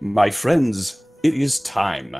My friends, it is time.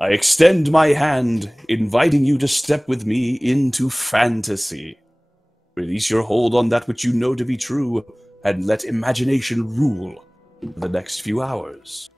I extend my hand, inviting you to step with me into fantasy. Release your hold on that which you know to be true, and let imagination rule the next few hours.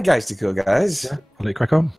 Got guys to kill, guys. I'll let you crack on.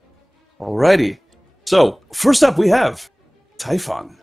Alrighty. So, first up we have Typhon.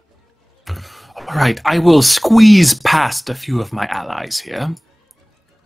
All right, I will squeeze past a few of my allies here,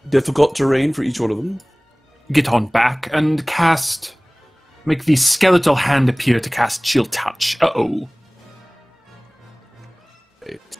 Difficult terrain for each one of them. get on back, and cast. Make the skeletal hand appear to cast Chill Touch. Uh oh. Right.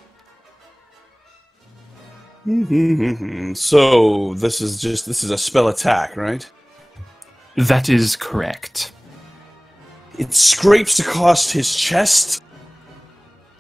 so, this is just this is a spell attack, right? That is correct. It scrapes across his chest,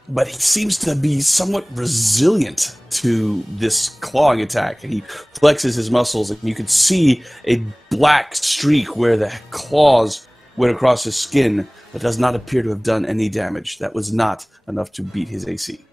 but he seems to be somewhat resilient to this clawing attack. And he flexes his muscles, and you can see a black streak where the claws went across his skin, but does not appear to have done any damage. That was not enough to beat his AC.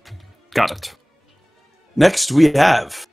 Got it. Next, we have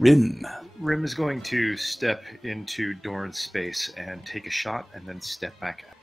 Rhimb. Rhimb is going to step into Dorin's space and take a shot and then step back out.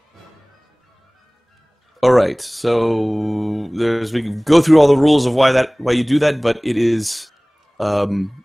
All right, so there's we can go through all the rules of why that why you do that, but it is um,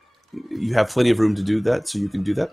you have plenty of room to do that, so you can do that.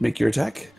Make your attack.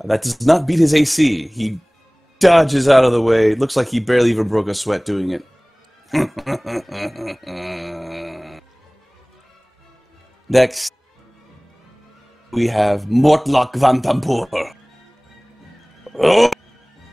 Uh, That does not beat his AC. He dodges out of the way. It looks like he barely even broke a sweat doing it. Next, we have Mortlock Vantampur. Oh!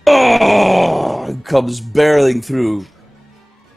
Oh! Comes barreling through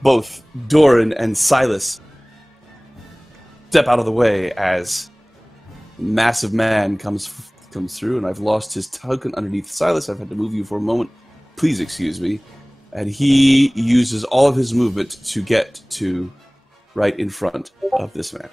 both Dorin and Silas. Step out of the way as massive man comes comes through, and I've lost his token underneath Silas. I've had to move you for a moment. Please excuse me. And he uses all of his movement to get to right in front of this man.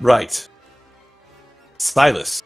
Right. Silas.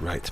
Right.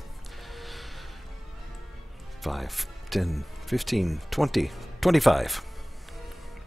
5, 10, 15, 20, 25.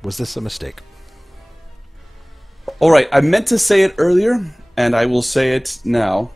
Was this a mistake? All right, I meant to say it earlier, and I will say it now.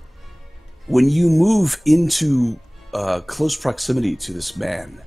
When you move into uh, close proximity to this man,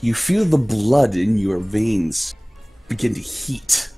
you feel the blood in your veins begin to heat,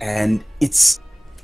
and it's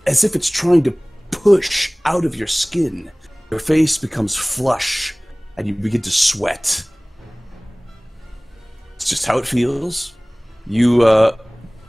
as if it's trying to push out of your skin. Your face becomes flush, and you begin to sweat. It's just how it feels. You uh,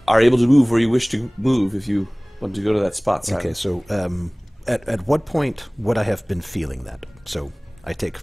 are able to move where you wish to move if you want to go to that spot. Okay, so um, at, at what point would I have been feeling that? So I take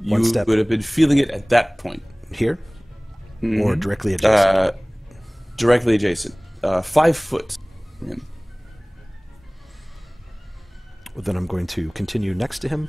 you one step would have been feeling it at that point, here or directly adjacent? uh, directly adjacent, uh, five foot. Well, then I'm going to continue next to him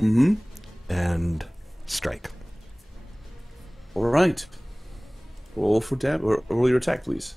Mm-hmm. and strike. All right. Roll for dam or roll your attack, please.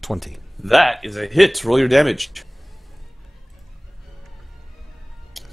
Twenty. That is a hit. Roll your damage.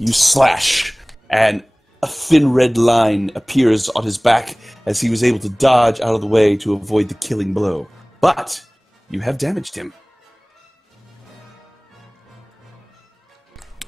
You slash, and a thin red line appears on his back as he was able to dodge out of the way to avoid the killing blow. But you have damaged him.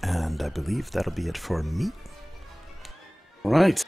And I believe that'll be it for me. All right.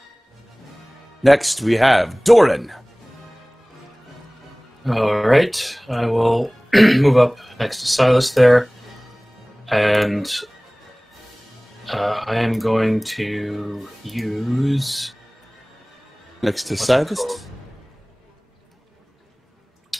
Next, we have Dorin. All right, I will move up next to Silas there, and uh, I am going to use. Next to Silas.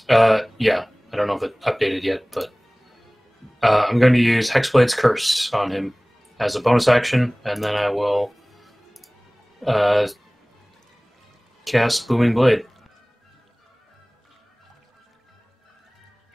Uh, yeah, I don't know if it updated yet, but uh, I'm going to use Hexblade's Curse on him as a bonus action, and then I will uh, cast Booming Blade.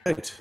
Right.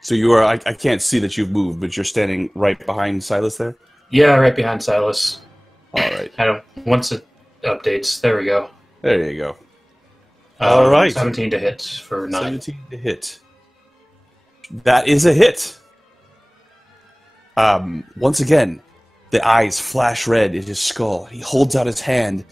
So you are. I, I can't see that you've moved, but you're standing right behind Silas there. Yeah, right behind Silas. All right. I don't. Once it updates, there we go. There you go. Uh, All right. 17 to hit for nine. 17 to hit. That is a hit. Um, once again, the eyes flash red in his skull. He holds out his hand,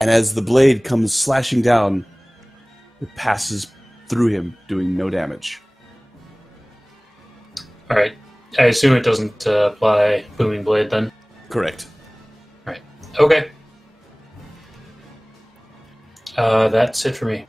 and as the blade comes slashing down, it passes through him, doing no damage. All right. I assume it doesn't uh, apply booming blade then. Correct. Right. Okay. Uh, that's it for me.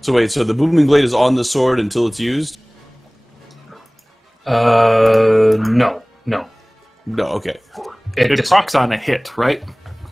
So wait, so the booming blade is on the sword until it's used? Uh, no, no. No, okay. It, It dis- procs on a hit, right?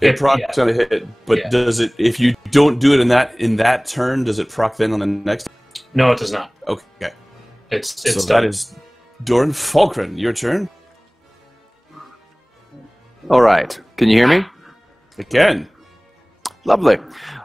It, It- procs yeah. on a hit, but Yeah. does it? If you don't do it in that in that turn, does it proc then on the next? No, it does not. Okay, It's it's so done. that is Dorin Falkrunn. Your turn All right. Can you hear me? again. Lovely.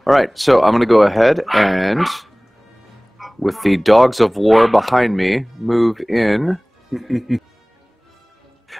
All right. So I'm going to go ahead and, with the dogs of war behind me, move in. and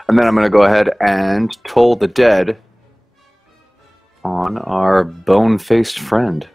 then I'm going to go ahead and toll the dead on our bone faced friend.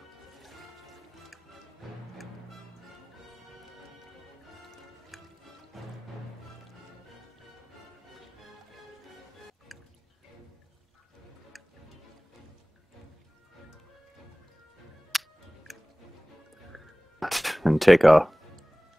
And take a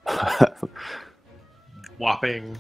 Whopping.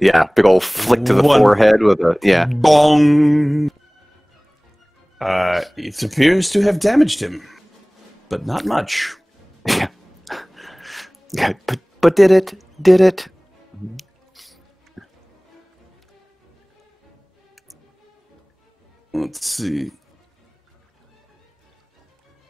yeah, big old flick to the One- forehead with a yeah. Bong. Uh, it appears to have damaged him, but not much. Yeah. Yeah, but but did it? Did it? Let's see.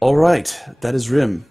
All right, that is Rhimb.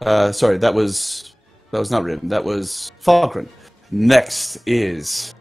Uh, sorry, that was that was not Rhimb. That was Falkrunn. Next is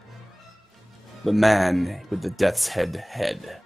the man with the death's head head.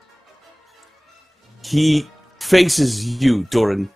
He faces you, Dorin,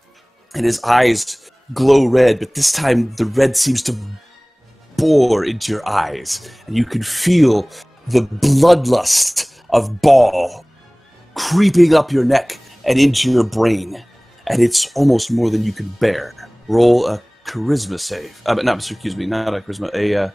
and his eyes glow red, but this time the red seems to bore into your eyes, and you can feel the bloodlust of Bhaal creeping up your neck and into your brain, and it's almost more than you can bear. Roll a charisma save. Uh, but not, excuse me, not a charisma, a uh,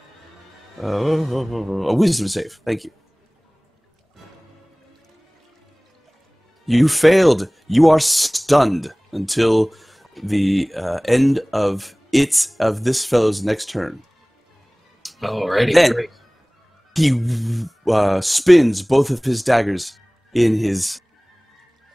uh, a wisdom save. Thank you. You failed. You are stunned until the uh, end of its of this fellow's next turn. Alrighty, Then- great. He uh, spins both of his daggers in his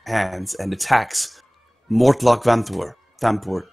hands and attacks Mortlock Vanthor,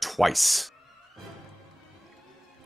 Twice.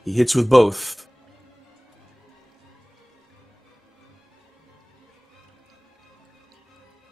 He hits with both.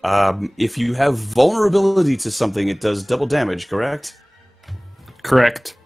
Um, if you have vulnerability to something, it does double damage, correct? Correct.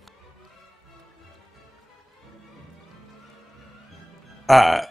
Uh,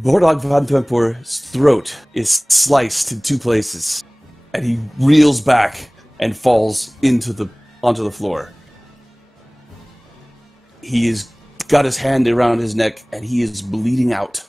Mortlock Van Tempur's throat is sliced in two places, and he reels back and falls into the onto the floor. He has got his hand around his neck, and he is bleeding out.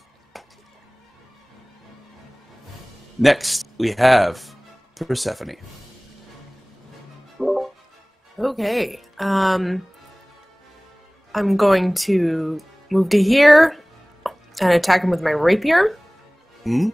Next, we have Persephone. Okay. Um, I'm going to move to here and attack him with my rapier. Hmm?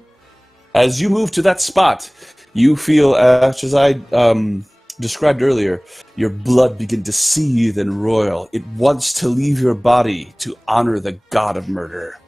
As you move to that spot, you feel as, as I um, described earlier, your blood begin to seethe and roil. It wants to leave your body to honor the god of murder.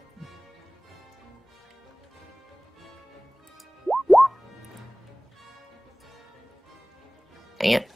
Dang it.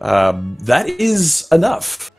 Um, that is enough.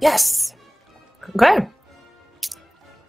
Yes. Okay.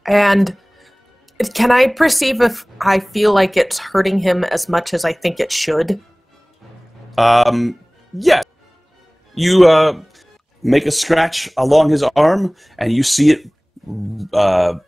And can I perceive if I feel like it's hurting him as much as I think it should? Um, yeah. You uh, make a scratch along his arm, and you see it. Uh,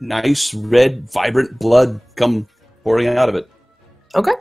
nice red, vibrant blood come pouring out of it. Okay.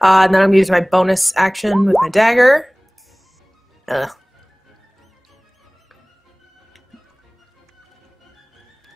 Uh, and then I'm going to use my bonus action with my dagger. Uh,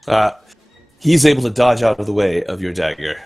Uh, he's able to dodge out of the way of your dagger,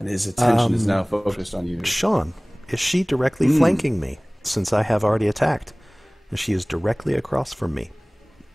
and his attention is Um, now focused on you. Sean, is she directly Hmm. flanking me since I have already attacked? And she is directly across from me.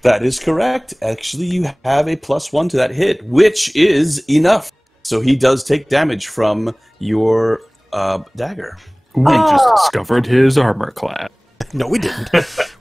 That is correct. Actually, you have a plus one to that hit, which is enough. So he does take damage from your uh, dagger. We just discovered his armor class. No, we didn't.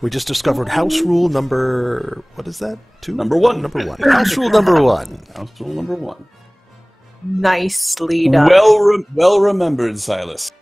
we just discovered house rule number. What is that? Two? Number one. Number one. House rule number one. House rule number one. nicely done. Well, re- well remembered, Silas.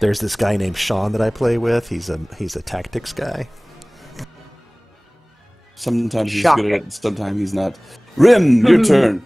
There's this guy named Sean that I play with. He's a he's a tactics guy. Sometimes he's Shocking. good at it, sometimes he's not. Rhimb, your turn.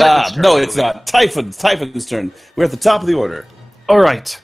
Ah, turn, no, it's not. Typhon, Typhon's turn. We're at the top of the order. All right.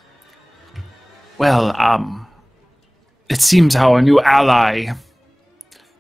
Well, um, it seems our new ally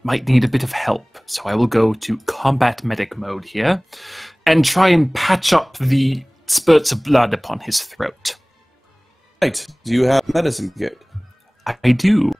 might need a bit of help, so I will go to combat medic mode here and try and patch up the spurts of blood upon his throat. Right. Do you have medicine kit? I do.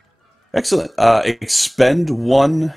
Excellent. Uh, expend one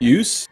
use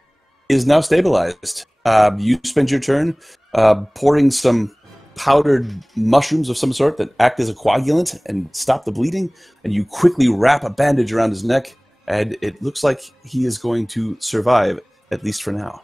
is now stabilized. Uh, you spend your turn uh, pouring some powdered mushrooms of some sort that act as a coagulant and stop the bleeding, and you quickly wrap a bandage around his neck, and it looks like he is going to survive, at least for now.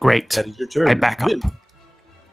Great. That is your turn. I back up. Rhimb.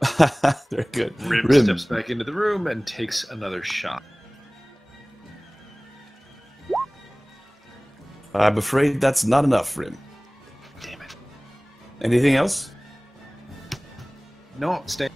Very good. Rhimb, Rhimb. steps back into the room and takes another shot. I'm afraid that's not enough, Rhimb. Damn it. Anything else? No, stay.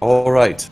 All right.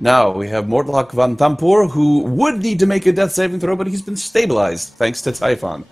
Now we have Mortlock Van Thampur, who would need to make a death saving throw, but he's been stabilized thanks to Typhon.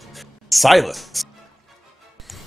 Silas,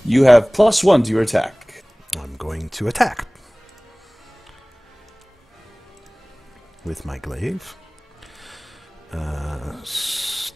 you have plus one to your attack. I'm going to attack with my glaive. Uh,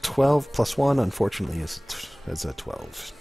twelve plus one, unfortunately, is is a twelve.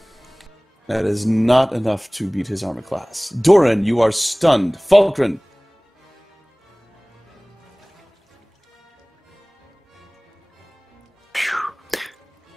That is not enough to beat his armor class. Dorin, you are stunned. Falkrunn,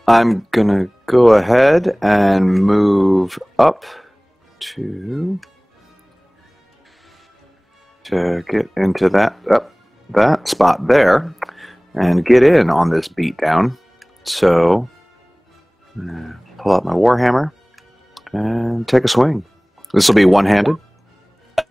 I'm gonna go ahead and move up to to get into that up that spot there and get in on this beatdown. So pull out my warhammer and take a swing. This will be one-handed.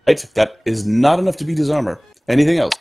right? That is not enough to beat his armor. Anything else?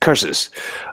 Curses.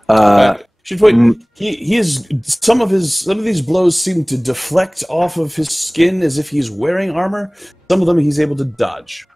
Uh, Uh, should point. mm. He he is some of his some of these blows seem to deflect off of his skin as if he's wearing armor. Some of them he's able to dodge.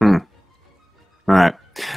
Hmm. All right.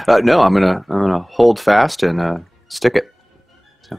Uh, no, I'm gonna I'm gonna hold fast and uh, stick it.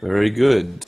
Very good.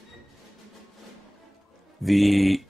The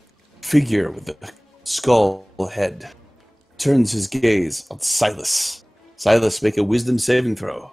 figure with the skull head turns his gaze on Silas. Silas, make a wisdom saving throw.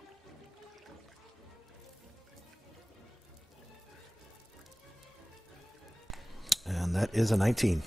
And that is a 19.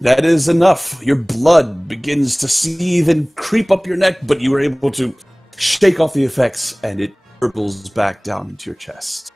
That is enough. Your blood begins to seethe and creep up your neck, but you are able to shake off the effects and it gurgles back down into your chest.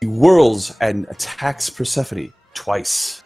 He whirls and attacks Persephone twice.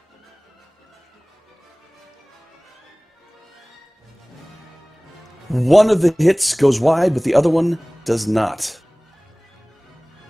One of the hits goes wide, but the other one does not.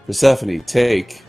Persephone, take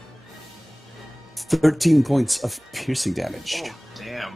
13 points of piercing damage. Oh, damn.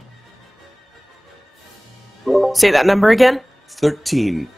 Say that number again. 13.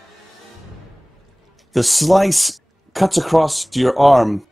The slice cuts across your arm,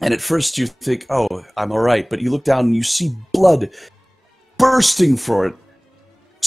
and at first you think, oh, I'm alright, but you look down and you see blood bursting for it,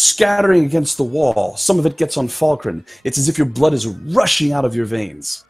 scattering against the wall. Some of it gets on Falkrunn. It's as if your blood is rushing out of your veins.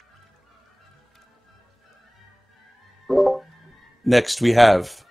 Next, we have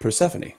Persephone.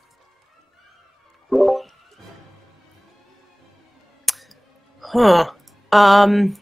Huh. Um.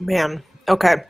Man. Okay.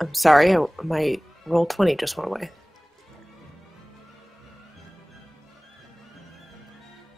I'm sorry. I, my roll twenty just went away.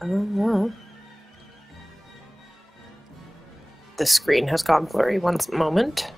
Uh, the screen has gone blurry. One moment.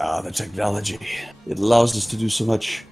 Ah, the technology. It allows us to do so much.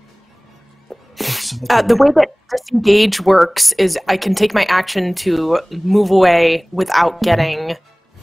so much Uh, the way that disengage works is I can take my action to move away without getting,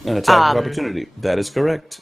An attack um, of opportunity. That is correct.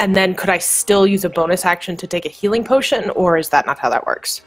And then could I still use a bonus action to take a healing potion, or is that not how that works?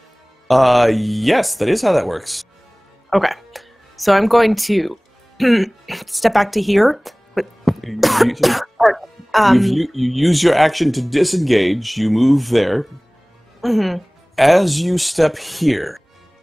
Uh, yes, that is how that works. Okay, so I'm going to step back to here. You, you- Um, you, you use your action to disengage. You move there. mhm. As you step here,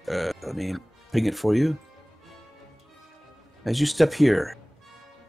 uh, let me ping it for you. As you step here,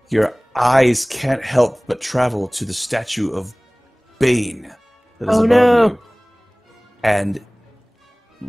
your eyes can't help but travel to the statue of Bane that is Oh, above no. you. And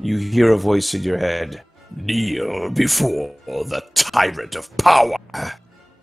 you hear a voice in your head Kneel before the tyrant of power.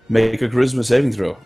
Make a charisma saving throw.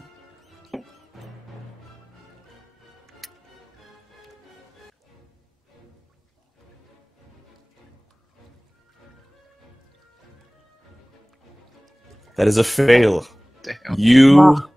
That is a fail. Damn. You Wow.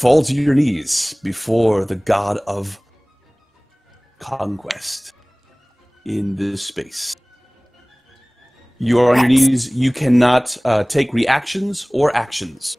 Fall to your knees before the god of conquest in this space. You are on your knees. You cannot uh, take reactions or actions,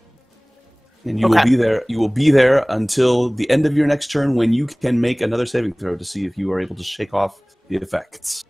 and you will be there. You will be there until the end of your next turn, when you can make another saving throw to see if you are able to shake off the effects.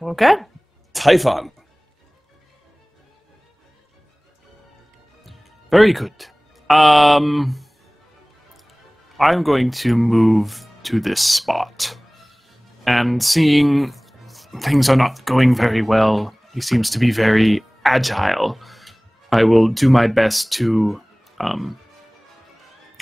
Okay. Typhon. Very good. Um, I'm going to move to this spot. And seeing things are not going very well, he seems to be very agile. I will do my best to um,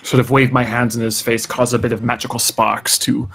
sort of wave my hands in his face, cause a bit of magical sparks to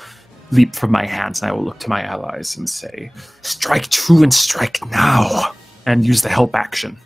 leap from my hands, and I will look to my allies and say, Strike true and strike now! And use the help action.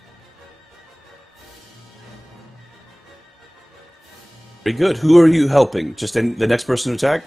Very good. Who are you helping? Just in the next person to attack?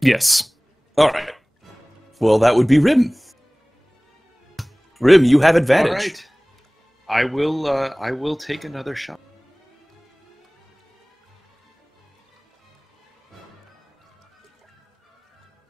Yes. All right. Well, that would be Rhimb. Rhimb, you have advantage. right. I will. Uh, I will take another shot.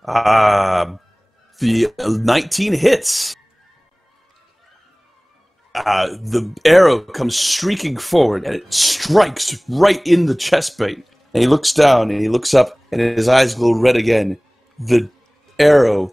Uh, the 19 hits. Uh, the arrow comes streaking forward and it strikes right in the chest plate. And he looks down and he looks up and his eyes glow red again. The arrow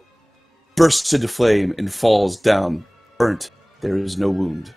bursts into flame and falls down, burnt. There is no wound.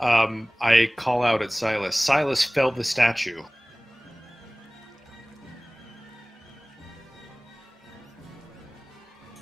Um, I call out at Silas. Silas felled the statue.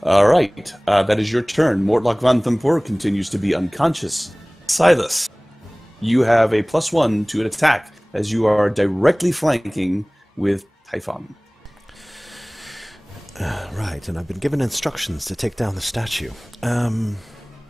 All right, uh, that is your turn. Mortlock Van Thumpor continues to be unconscious. Silas, you have a plus one to an attack as you are directly flanking with Typhon. Right, and I've been given instructions to take down the statue. Um,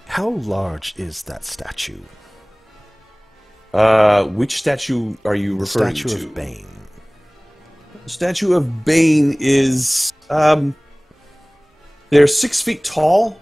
how large is that statue? Uh, which statue are you referring statue to? Statue of Bane. The statue of Bane is um, they're six feet tall.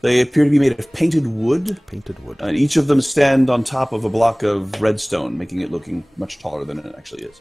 They appear to be made of painted wood, Painted wood. and each of them stand on top of a block of redstone, making it looking much taller than it actually is.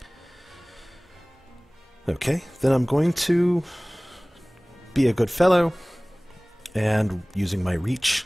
Okay, then I'm going to be a good fellow and using my reach,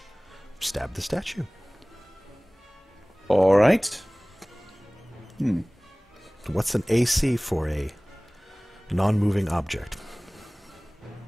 stab the statue. All right. Hmm. What's an AC for a non moving object?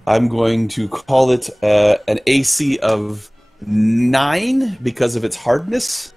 I'm going to call it uh, an AC of nine because of its hardness.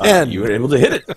Uh, you were able to hit it.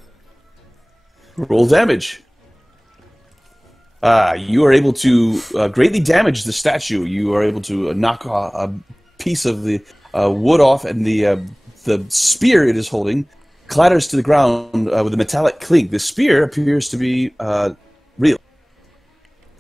Roll damage. Uh, you are able to uh, greatly damage the statue. You are able to uh, knock a, a piece of the uh, wood off, and the uh, the spear it is holding clatters to the ground uh, with a metallic clink. The spear appears to be uh, real.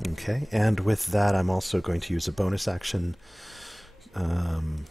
Okay, and with that, I'm also going to use a bonus action. Um,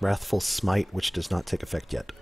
Wrathful Smite, which does not take effect yet.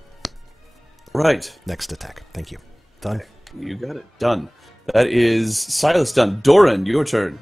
Right. Next attack. Thank you. Done. You got it. Done. That is Silas done. Dorin, your turn.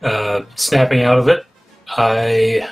Uh, snapping out of it, I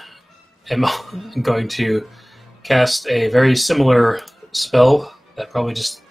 am going to cast a very similar spell that probably just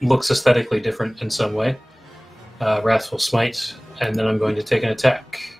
looks aesthetically different in some way. Uh, Wrathful Smite, and then I'm going to take an attack.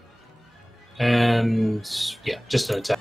And yeah, just an attack.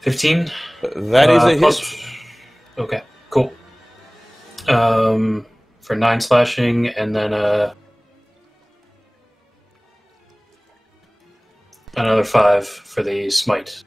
15? That is Uh, a plus- hit. Okay, cool. Um, for nine slashing, and then uh, another five for the smite.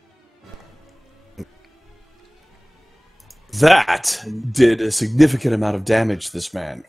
That did a significant amount of damage. This man.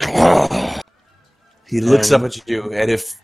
he looks Um, up at you, and if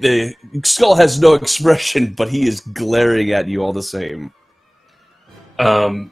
the skull has no expression, but he is glaring at you all the same. Um,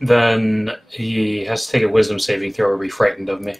then he has to take a wisdom saving throw or be frightened of me.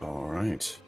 All right.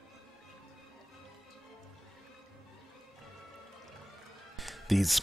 These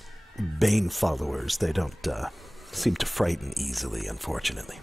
Bane followers, they don't uh, seem to frighten easily, unfortunately.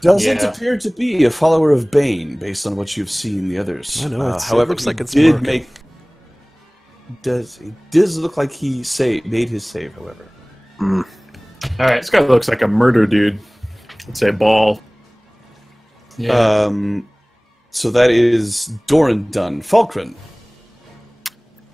Doesn't Yeah. appear to be a follower of Bane, based on what you've seen the others. I know, Uh, it's- it however, looks like it's did working. make. Does it does look like he say made his save? However, All right. This guy looks like a murder dude. Let's say Bhaal. Yeah. um, so that is Dorin done. Falkrunn,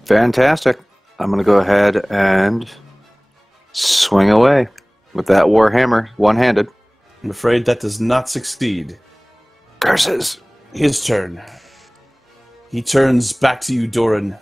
Fantastic. I'm going to go ahead and swing away with that war hammer, one handed. I'm afraid that does not succeed. Curses. His turn. He turns back to you, Dorin,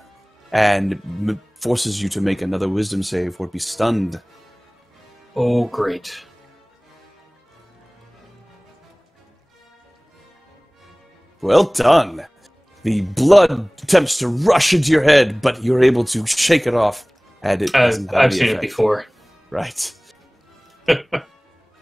and m- forces you to make another Wisdom save or be stunned. oh, great. Well done. The blood attempts to rush into your head, but you're able to shake it off, and it I've, doesn't have I've any seen it before. Right.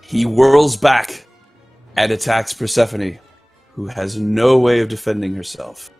he whirls back and attacks Persephone, who has no way of defending herself.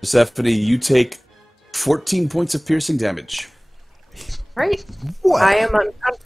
Persephone, you take 14 points of piercing damage. Right? What? I am unconscious.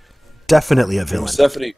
Definitely a villain. Persephone,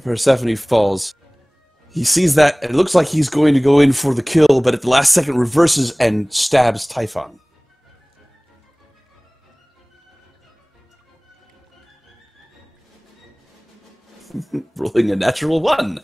Persephone falls. He sees that, and it looks like he's going to go in for the kill, but at the last second reverses and stabs Typhon. Rolling a natural one.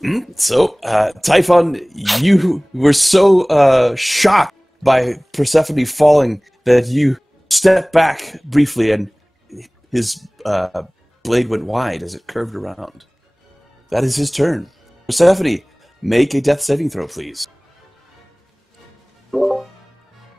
Hmm, So, uh, Typhon, you were so uh, shocked by Persephone falling that you step back briefly, and his uh, blade went wide as it curved around. That is his turn. Persephone, make a death saving throw, please.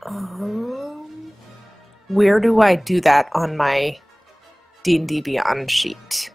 Um, where do I do that on my D&D Beyond sheet?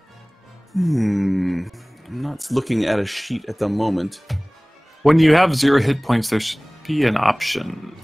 Hmm. I'm not looking at a sheet at the moment. When you have zero hit points, there should be an option.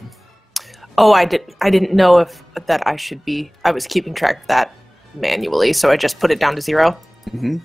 Oh, I didn't. I didn't know if that I should be. I was keeping track of that manually, so I just put it down to zero. hmm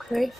Okay.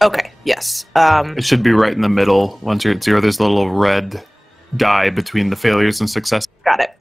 Okay. Yes. Um. It should be right in the middle. Once you're at zero, there's a little red die between the failures and success. Got it.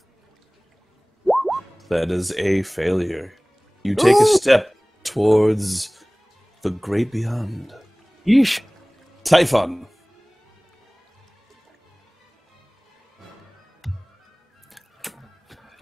That is a failure. You take a step towards the great beyond. Yeesh. Typhon.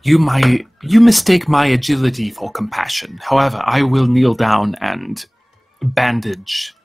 You my you mistake my agility for compassion. However, I will kneel down and bandage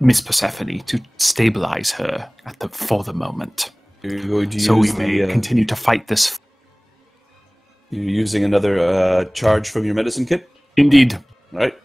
Miss Persephone to stabilize her at the for the moment, You're going to so we may the, uh, continue to fight this. You're using another uh, charge from your medicine kit? Indeed, All right.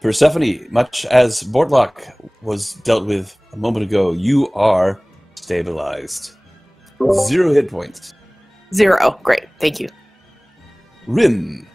Persephone, much as Mortlock was dealt with a moment ago, you are stabilized. Zero hit points. Zero. Great. Thank you. Rhimb.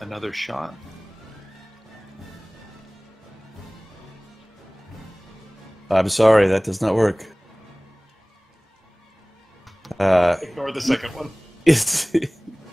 Another shot. I'm sorry, that does not work. Uh, Ignore the second one.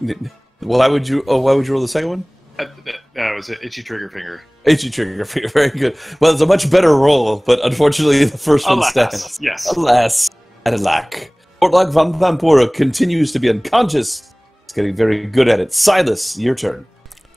well, why would you? Oh, why would you roll the second one? Uh, that, that was an itchy trigger finger. Itchy trigger finger. Very good. Well, it's a much better roll, but unfortunately, the first one Alas, stands. yes. Alas, and alack. Mortlock Van Vampora continues to be unconscious. It's getting very good at it. Silas, your turn.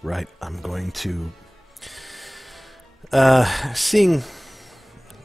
Right. I'm going to. Uh, seeing.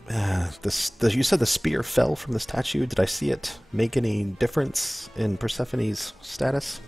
Uh, this, the, you said the spear fell from the statue. Did I see it make any difference in Persephone's status?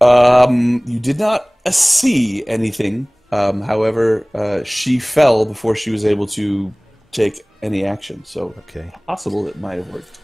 Um, you did not uh, see anything. Um, however, uh, she fell before she was able to take any action. So Okay. possible it might have worked.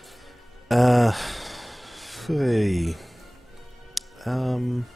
Uh, hey. Um,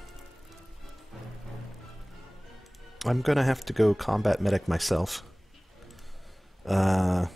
I'm gonna have to go combat medic myself. Uh,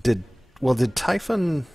did well? Did Typhon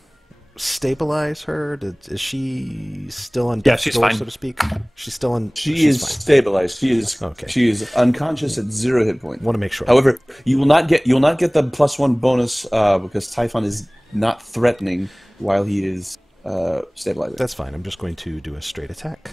stabilize her? Did, is she still on Yeah, death's she's door, fine. so to speak? She's still on. She she's is fine. stabilized. She is Okay. she is unconscious at zero hit point. Want to make sure. However, you will not get you will not get the plus one bonus uh, because Typhon is not threatening while he is uh, stabilizing. That's fine. I'm just going to do a straight attack.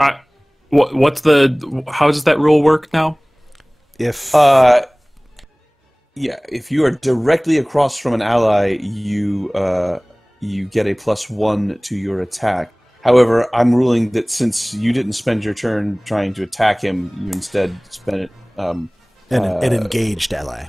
I, what, what's the? How does that rule work now? If Uh, yeah, if you are directly across from an ally, you uh, you get a plus one to your attack. However, I'm ruling that since you didn't spend your turn trying to attack him, you instead spent it. Um, an, an uh, engaged ally,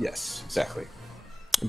yes, exactly.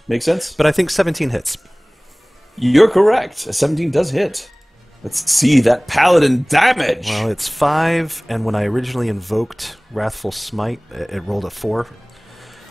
Makes sense? but I think 17 hits. You're correct. A 17 does hit. Let's see that paladin damage. Well, it's five, and when I originally invoked Wrathful Smite, it, it rolled a four.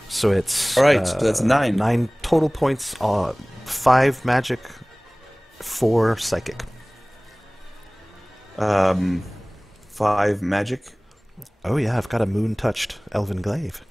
So it's All right, so that's nine. Nine total points. Uh, five magic, four psychic. Um, five magic. Oh yeah, I've got a moon touched elven glaive.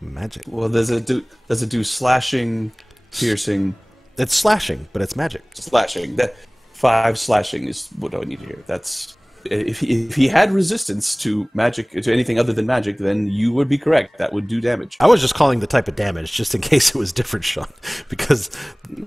Magic. Well, does it do? Does it do slashing, piercing, It's slashing, but it's magic. slashing? That five slashing is what I need to hear. That's if he, if he had resistance to magic to anything other than magic, then you would be correct. That would do damage. I was just calling the type of damage, just in case it was different, Sean, because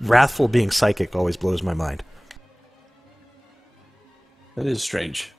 wrathful being psychic always blows my mind. That is strange.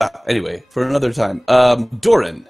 Ah, anyway, for another time. Um, Dorin.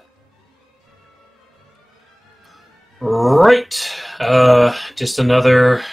Right. Uh, just another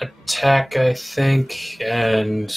attack, I think, and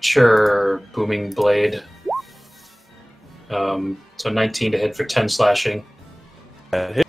sure, booming blade. Um, so 19 to hit for 10 slashing, Uh, hit.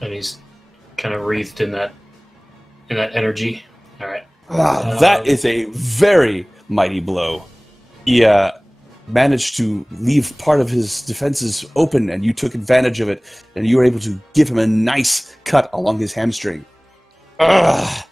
and he's kind of wreathed in that in that energy. All right. Ah, that is a very mighty blow. He uh, managed to leave part of his defenses open, and you took advantage of it, and you were able to give him a nice cut along his hamstring. Ugh.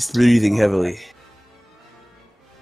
He's breathing heavily.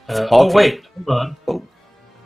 Uh, oh wait, hold on. Oh.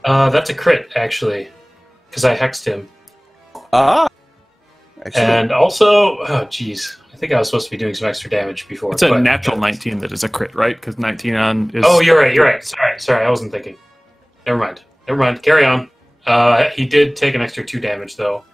Uh, that's a crit actually, because I hexed him. Ah, excellent. And also, oh jeez, I think I was supposed to be doing some extra damage before. It's a natural 19 that is a crit, right? Because 19 on is. Oh, you're right. You're right. Sorry, sorry. I wasn't thinking. Never mind. Never mind. Carry on. Uh, he did take an extra two damage though,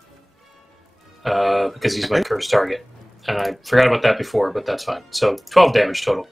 uh, because he's my cursed target, and I forgot about that before, but that's fine. So twelve damage total.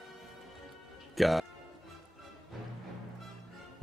God.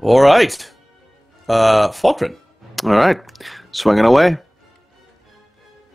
All right. Uh, Falkrunn. All right, swinging away.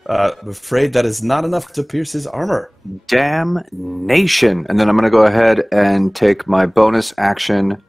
Uh, I'm afraid that is not enough to pierce his armor. Damnation. And then I'm going to go ahead and take my bonus action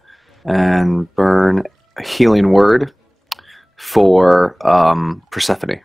and burn a healing word for um, Persephone.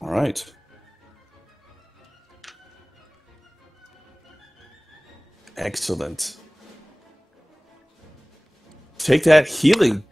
All right. Excellent. Take that healing.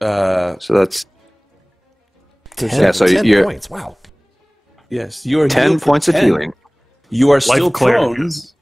Uh, So that's Ten, Yeah, so 10 you're- points. Wow. yes, you are 10 healed for points of healing. You are still cleric prone. is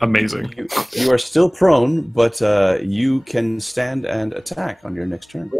amazing. You, you are still prone, but uh, you can stand and attack on your next turn.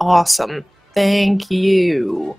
awesome. Thank you.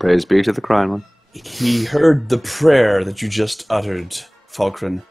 Praise be to the crying one. He heard the prayer that you just uttered, Falkrunn,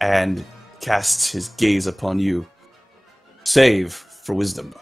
and casts his gaze upon you. Save for wisdom.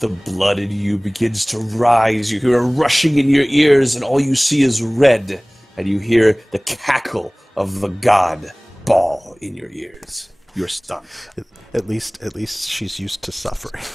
The blood in you begins to rise. You hear a rushing in your ears, and all you see is red. And you hear the cackle of the god Bhaal in your ears. You're stunned. At least, at least she's used to suffering.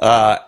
Uh,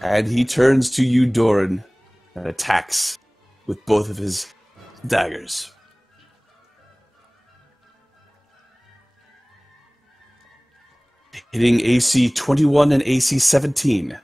and he turns to you, Dorin, and attacks with both of his daggers. Hitting AC 21 and AC 17.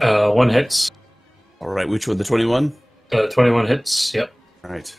Uh, one hits. All right, which one? The 21? Uh, 21 hits. Yep. All right.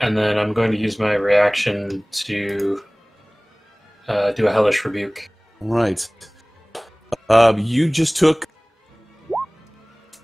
And then I'm going to use my reaction to uh, do a hellish rebuke. All right. Um, you just took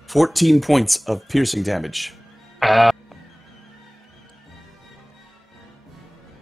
14 points of piercing damage. Uh,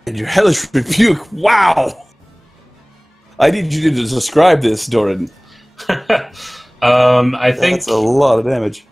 And your hellish rebuke. Wow! I need you to describe this, Dorin. um, I think That's a lot of damage.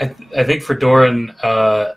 I, th- I think for Dorin, uh,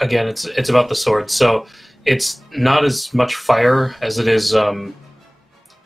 again, it's it's about the sword. So it's not as much fire as it is um,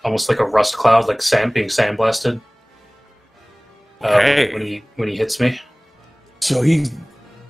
almost like a rust cloud, like sand being sandblasted. Uh, when he when he hits me. So he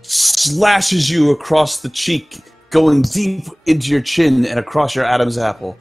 slashes you across the cheek, going deep into your chin and across your Adam's apple.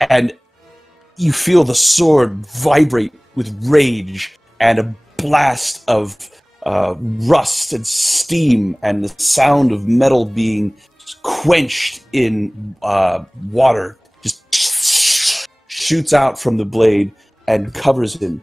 And you feel the sword vibrate with rage and a blast of uh, rust and steam and the sound of metal being quenched in uh, water just shoots out from the blade and covers him.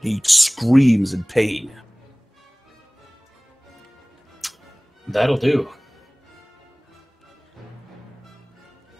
He screams in pain. That'll do.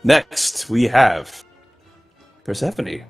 Next, we have Persephone.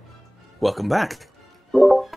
Welcome back.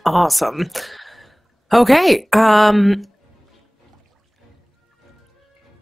Awesome. Okay. Um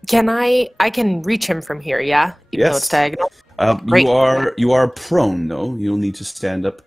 Can I I can reach him from here, yeah? Even though Yes. it's diagonal. Great. you are you are prone though. You'll need to stand up.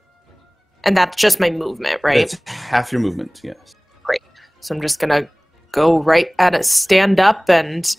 And that's just my movement, right? That's half your movement. Yes. Great. So I'm just gonna go right at it, stand up, and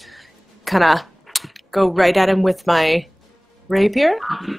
kind of go right at him with my rapier.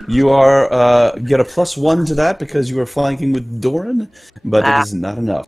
You are uh, get a plus one to that because you are flanking with Dorin, but Ah. it is not enough.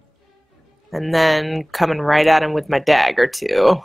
And then coming right at him with my dagger too.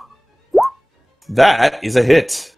That is a hit.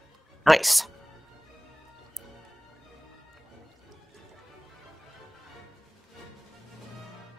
Nice.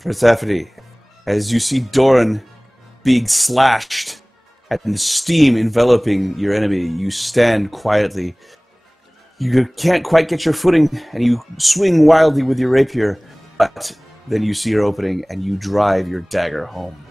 Persephone, as you see Dorin being slashed and the steam enveloping your enemy, you stand quietly. You can't quite get your footing, and you swing wildly with your rapier, but then you see your opening and you drive your dagger home.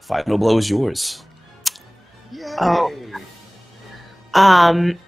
Final blow is yours. Oh. Um.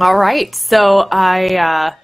All right. So I, uh,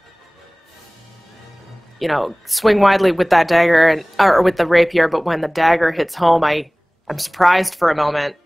you know, swing widely with that dagger and or with the rapier, but when the dagger hits home, I, I'm surprised for a moment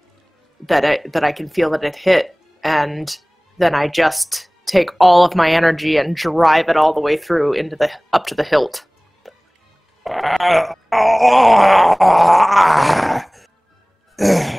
that I that I can feel that it hit, and then I just take all of my energy and drive it all the way through into the up to the hilt.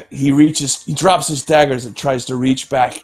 He reaches, he drops his daggers and tries to reach back.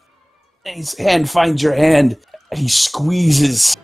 His hand finds your hand, and he squeezes.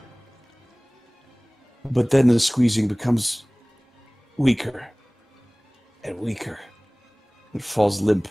But then the squeezing becomes weaker and weaker. It falls limp,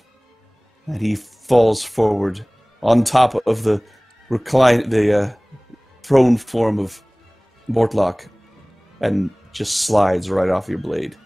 and he falls forward on top of the recline, the uh, prone form of Mortlock, and just slides right off your blade.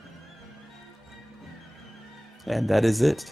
And that is it.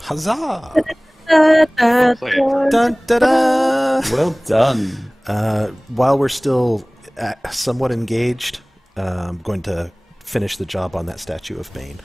Huzzah! Well played. Dun, da, da. Well done. Uh, while we're still uh, somewhat engaged, uh, I'm going to finish the job on that statue of Bane.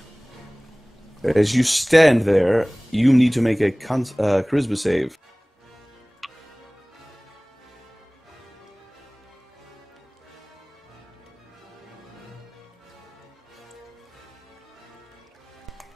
As you stand there, you need to make a cons- uh, charisma save.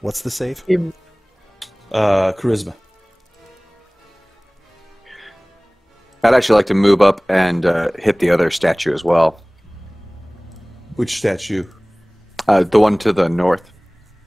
What's the save? Uh, charisma. I'd actually like to move up and uh, hit the other statue as well. Which statue? Uh, the one to the north.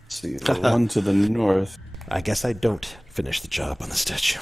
Let's see, the one to the north. I guess I don't finish the job on the statue.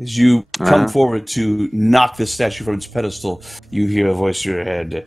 As you come Uh-huh. forward to knock the statue from its pedestal, you hear a voice in your head.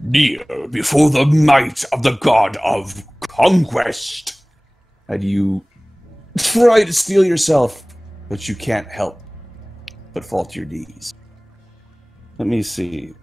Kneel before the might of the god of conquest. And you try to steel yourself, but you can't help but fall to your knees. Let me see.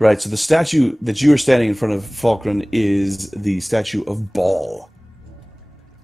Right, so the statue that you are standing in front of, Falkrunn, is the statue of Bhaal.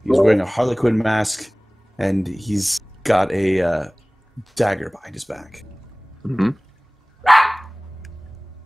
He's wearing a Harlequin mask, and he's got a uh, dagger behind his back. hmm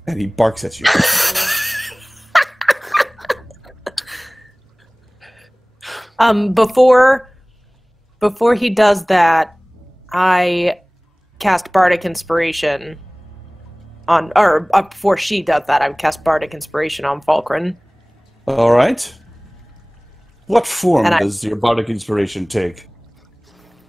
And he barks at you. Um, before before he does that, I cast Bardic Inspiration on, or uh, before she does that, I would cast Bardic Inspiration on Falkrunn. All right. What form And I- does your bardic inspiration take?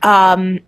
Um,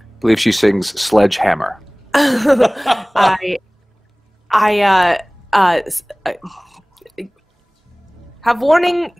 I believe she sings Sledgehammer. I, I, uh, uh, uh, have warning.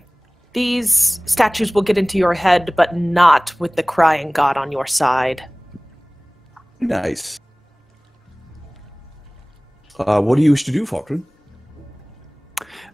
These statues will get into your head, but not with the crying god on your side. Nice. Uh, what do you wish to do, Falkrunn?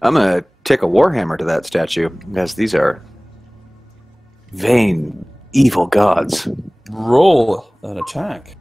I'm gonna take a warhammer to that statue, as these are vain, evil gods. Roll an attack.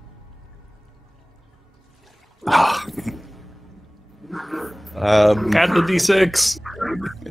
Um, Add the d6.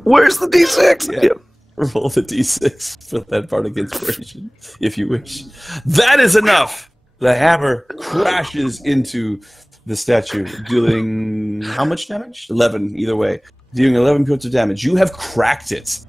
Where's the D6? Yeah. roll the d6 for that bardic inspiration, if you wish. That is enough. The hammer crashes into the statue, dealing how much damage? Eleven, either way, dealing eleven points of damage. You have cracked it.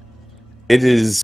It is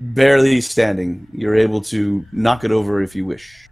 barely standing. You're able to knock it over if you wish.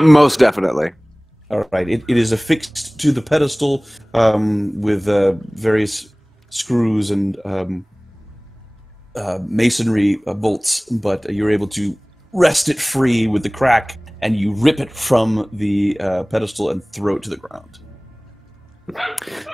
Most definitely. All right. It, it is affixed to the pedestal um, with uh, various screws and um, uh, masonry uh, bolts, but you're able to wrest it free with the crack, and you rip it from the uh, pedestal and throw it to the ground.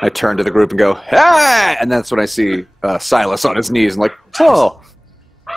I turn to the group and go, ah! And that's when I see uh, Silas on his knees and like, oh,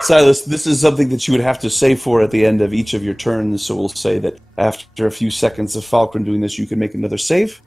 Silas, this is something that you would have to save for at the end of each of your turns. So we'll say that after a few seconds of Falkrunn doing this, you can make another save.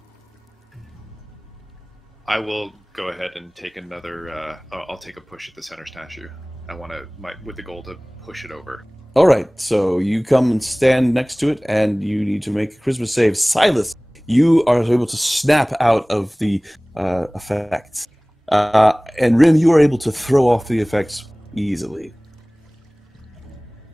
I will go ahead and take another. Uh, I'll I'll take a push at the center statue. I want to, my, with the goal to push it over. All right, so you come and stand next to it, and you need to make a charisma save. Silas, you are able to snap out of the uh, effects, uh, and Rhimb, you are able to throw off the effects easily.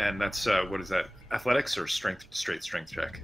And that's uh, what is that? Athletics or strength? Straight strength check.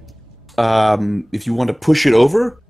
Um, if you want to push it over,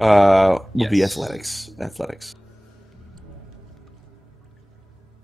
uh, would be athletics. Athletics.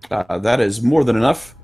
Uh, that is more than enough.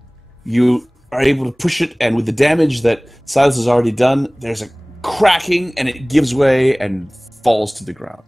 You are able to push it, and with the damage that Silas has already done, there's a cracking, and it gives way and falls to the ground.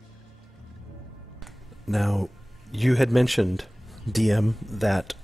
Now, you had mentioned, DM, that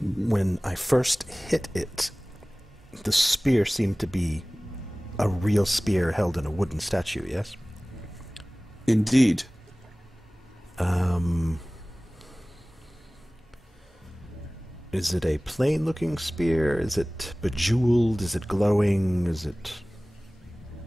when I first hit it, the spear seemed to be a real spear held in a wooden statue, yes? Indeed. Um, is it a plain looking spear? Is it bejeweled? Is it glowing? Is it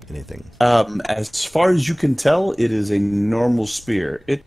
anything? Um, as far as you can tell, it is a normal spear. It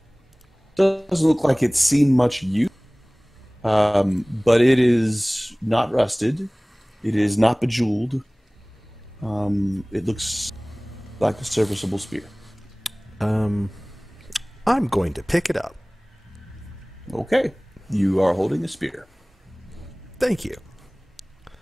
doesn't look like it's seen much use, um, but it is not rusted. It is not bejeweled. Um, it looks like a serviceable spear. Um, I'm going to pick it up. Okay, you are holding a spear. Thank you.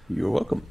You're welcome.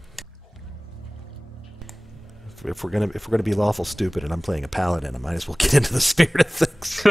If- If we're gonna if we're gonna be lawful stupid and I'm playing a paladin, I might as well get into the spirit of things.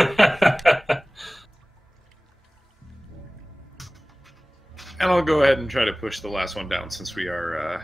And I'll go ahead and try to push the last one down since we are uh,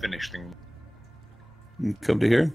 finishing. Come to here.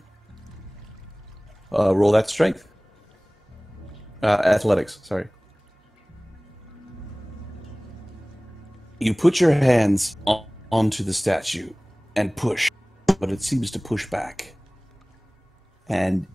Uh, roll that strength. Uh, athletics, sorry. You put your hands on, onto the statue and push, but it seems to push back. And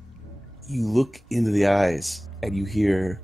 you look into the eyes and you hear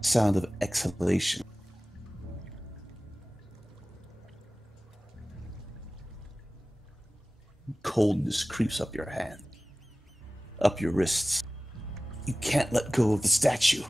sound of exhalation. Coldness creeps up your hand, up your wrists. You can't let go of the statue.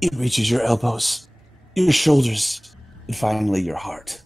It reaches your elbows, your shoulders, and finally your heart.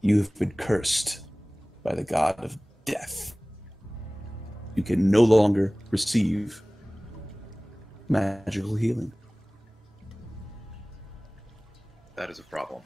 You have been cursed by the god of death. You can no longer receive magical healing. That is a problem.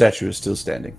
Statue is still standing.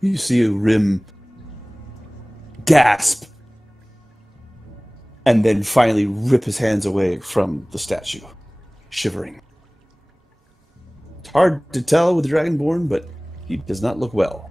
You see a Rhimb gasp and then finally rip his hands away from the statue, shivering. It's hard to tell with Dragonborn, but he does not look well.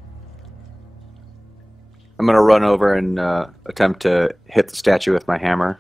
I'm gonna run over and uh, attempt to hit the statue with my hammer.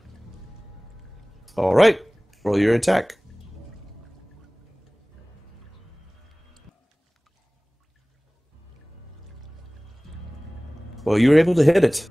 All right, roll your attack. Well, you were able to hit it.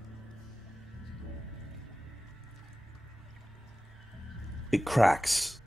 It cracks.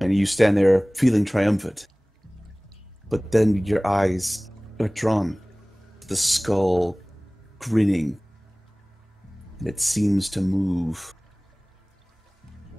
And you stand there feeling triumphant. But then your eyes are drawn to the skull grinning. And it seems to move.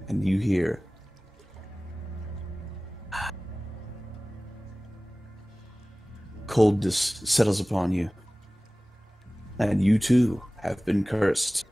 And you hear. Coldness settles upon you. And you too have been cursed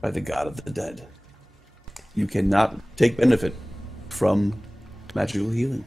by the god of the dead. You cannot take benefit from magical healing.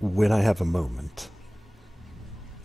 When I have a moment,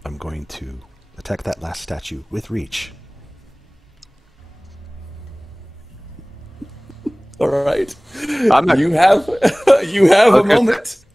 I'm going to attack that last statue with reach. All right. I'm not- You have you have a moment.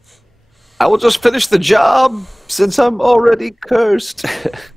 I will just finish the job since I'm already cursed.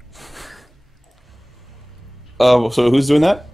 Uh, so who's doing that?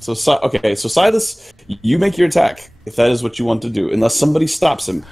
So Si- okay, so Silas, you make your attack if that is what you want to do, unless somebody stops him.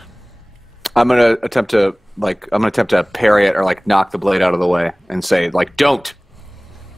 I'm gonna attempt to like I'm gonna attempt to parry it or like knock the blade out of the way and say like don't.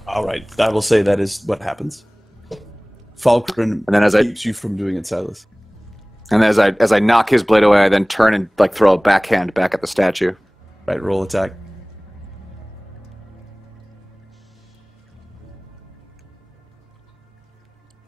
All right, I will say that is what happens. Falkrunn And then as I- keeps you from doing it, Silas. And as I as I knock his blade away, I then turn and like throw a backhand back at the statue. Right, roll attack.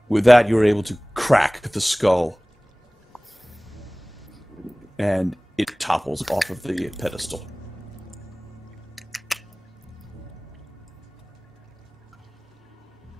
With that, you're able to crack the skull, and it topples off of the pedestal.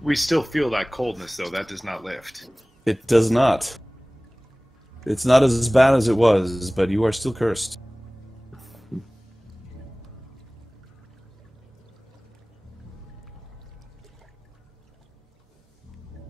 We still feel that coldness, though. That does not lift. It does not. It's not as bad as it was, but you are still cursed.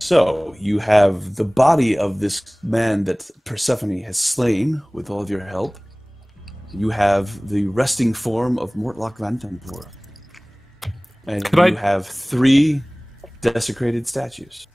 So, you have the body of this man that Persephone has slain with all of your help. You have the resting form of Mortlock Vanthampur. And Could you I- have three desecrated statues.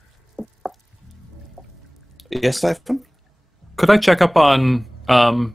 Yes, Typhon? Could I check up on um,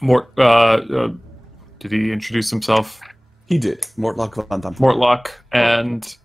Mort? Uh, uh, did he introduce himself, He did. Mortlock Vanthampur. Mortlock, and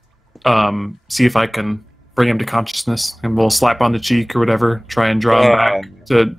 um, see if I can bring him to consciousness, and we'll slap on the cheek or whatever, try and draw him um, back to.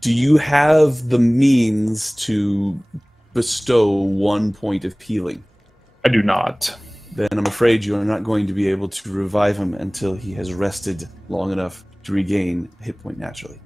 Do you have the means to bestow one point of healing? I do not. Then I'm afraid you are not going to be able to revive him until he has rested long enough to regain hit point naturally.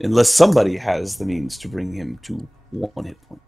Unless somebody has the means to bring him to one hit point.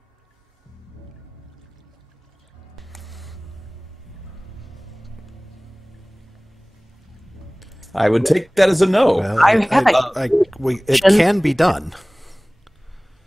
I would take that as a no. Well, I have a- I- we- it can be done.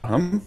Um,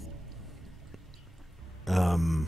Um,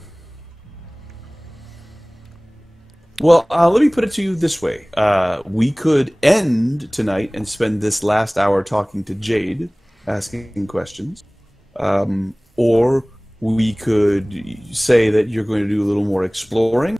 Well, uh, let me put it to you this way: uh, we could end tonight and spend this last hour talking to Jade, asking questions, um, or we could say that you're going to do a little more exploring,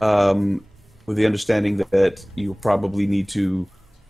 um, with the understanding that you probably need to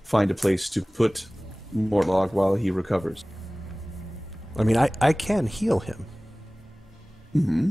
find a place to put Mortlock while he recovers. I mean, I, I can heal him. Mm-hmm.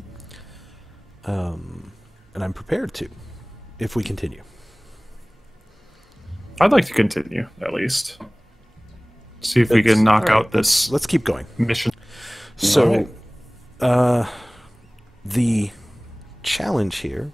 Um, and I'm prepared to, if we continue. I'd like to continue at least. See if we can knock All right, out this Let's keep going. mission. So, Alright. uh, the challenge here,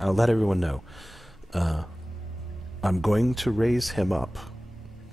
I'll let everyone know. Uh, I'm going to raise him up,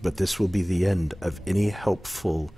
but this will be the end of any helpful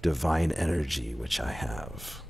divine energy which I have.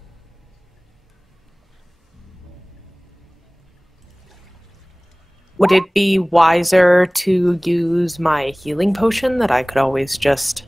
Would it be wiser to use my healing potion that I could always just.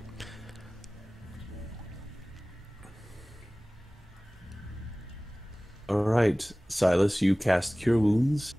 All right, Silas, you cast Cure Wounds.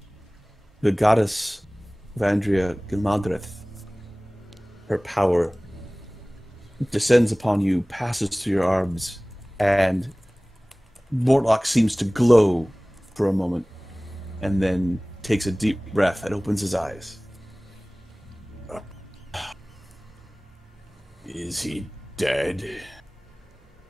The goddess Vandria Gilmadrith, her power descends upon you, passes through your arms, and Mortlock seems to glow for a moment, and then takes a deep breath and opens his eyes. Is he dead?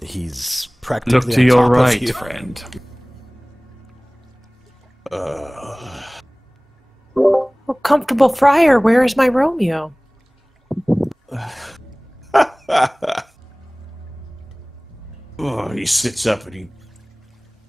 He's practically Look to on your top of right, you. friend. Oh, comfortable friar, where is my Romeo? Oh, he sits up and he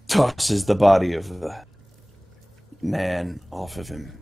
tosses the body of the man off of him.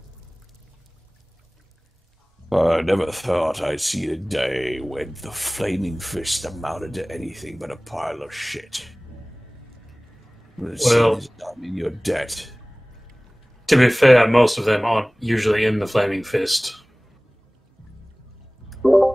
I never thought I'd see a day when the Flaming Fist amounted to anything but a pile of shit. Well- I'm in your debt. To be fair, most of them aren't usually in the Flaming Fist.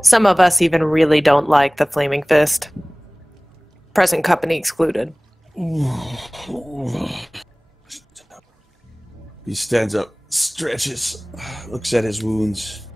Some of us even really don't like the Flaming Fist. Present company excluded. He stands up, stretches, looks at his wounds.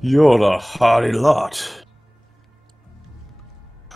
You're a hardy lot.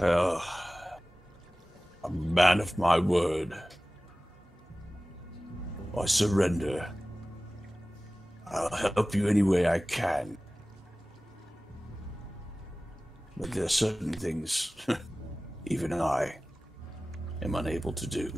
Well, a man of my word. I surrender. I'll help you any way I can. But there are certain things even I am unable to do.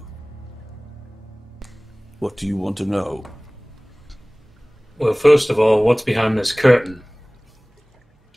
What do you want to know? Well, first of all, what's behind this curtain?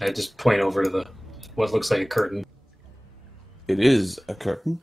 I just point over to the what looks like a curtain. It is a curtain.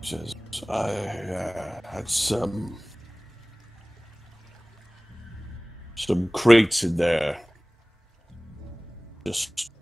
Says I uh, had some some crates in there. Just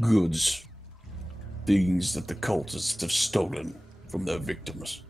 goods, things that the cultists have stolen from their victims.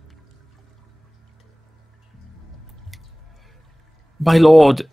My lord,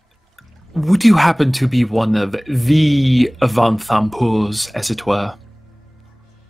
would you happen to be one of the Vanthampurs, as it were?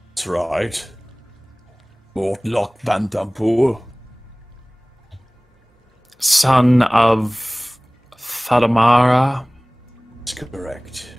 That's right. Mortlock Vanthampur. Son of Thalamra? That's correct.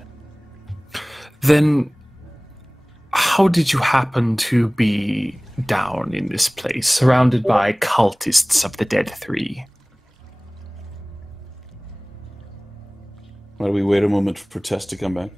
Then how did you happen to be down in this place, surrounded by cultists of the Dead Three? Why do we wait a moment for Tess to come back?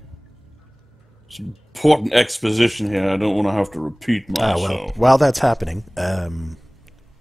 It's important exposition here. I don't want to have to repeat Ah, myself. well, while that's happening, um,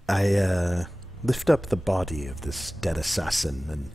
I uh, lift up the body of this dead assassin and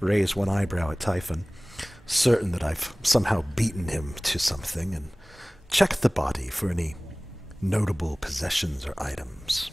raise one eyebrow at Typhon, certain that I've somehow beaten him to something, and check the body for any notable possessions or items.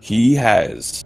He has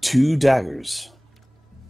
two daggers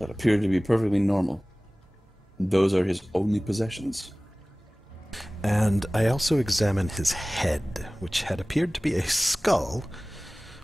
that appear to be perfectly normal. Those are his only possessions. And I also examine his head, which had appeared to be a skull,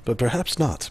but perhaps not.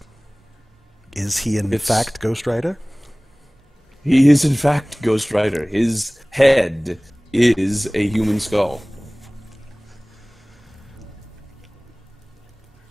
Is he in It's- fact Ghost Rider? He is, in fact, Ghost Rider. His head is a human skull.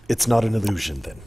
It's not an illusion, then.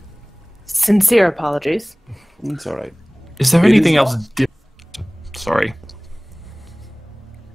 Sincere apologies. It's all right. Is there It anything is else? Di- Sorry.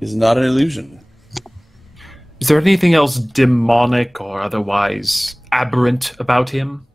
It's not an illusion. Is there anything else demonic or otherwise aberrant about him?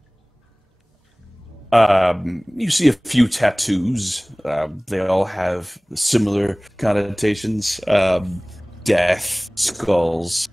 Um, you see a few tattoos. Um, they all have similar connotations. Um, death, skulls.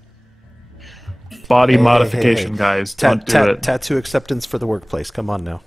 Body Hey, hey, modification, hey. guys. Ta- Don't do ta- it. Tattoo acceptance for the workplace. Come on now.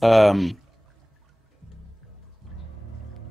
Um,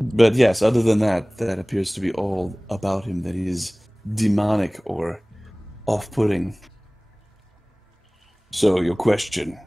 but yes, other than that, that appears to be all about him that is demonic or off-putting. So your question,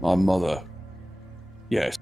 my mother, yes,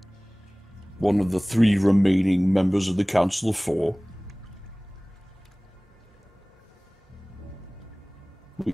one of the three remaining members of the Council of Four.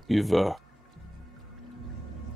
We've uh,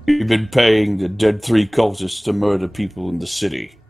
we've been paying the dead three cultists to murder people in the city.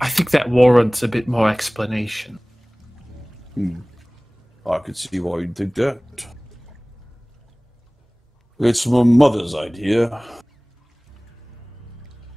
I think that warrants a bit more explanation. I could see why you'd think that. It's my mother's idea.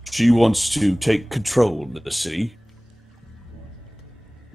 She wants to take control of the city.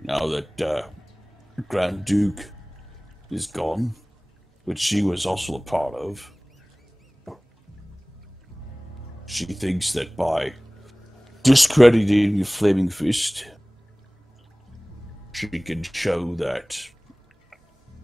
Now that uh, Grand Duke is gone, which she was also a part of, she thinks that by discrediting Flaming Fist, she can show that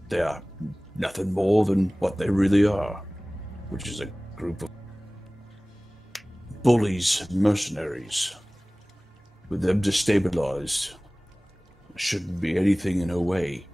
they are nothing more than what they really are, which is a group of bullies, mercenaries. With them destabilized, shouldn't be anything in her way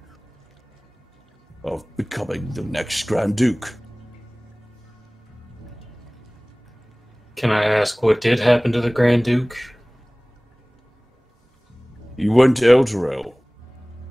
of becoming the next Grand Duke. Can I ask what did happen to the Grand Duke? He went to Elturel.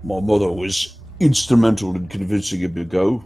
My mother was instrumental in convincing him to go.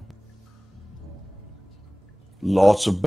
Lots of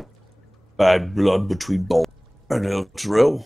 bad blood between Bolt and Elturel.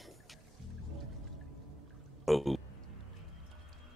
So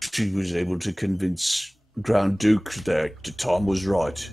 she was able to convince Grand Duke that Tom was right.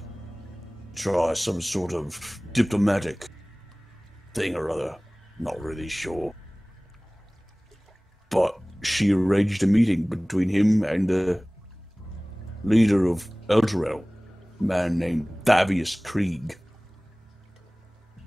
Try some sort of diplomatic thing or other. Not really sure. But she arranged a meeting between him and the leader of Elturel, a man named Thavius Kreeg.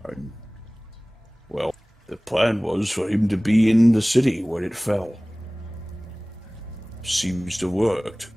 And, well, the plan was for him to be in the city when it fell. Seems to have worked.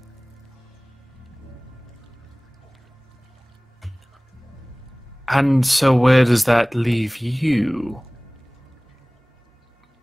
And so, where does that leave you?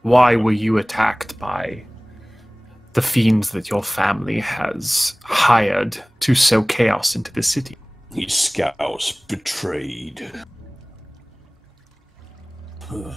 Why were you attacked by the fiends that your family has hired to sow chaos into the city? His scouts betrayed. my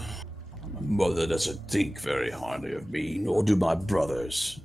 mother doesn't think very highly of me, nor do my brothers.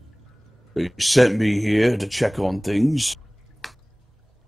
They sent me here to check on things.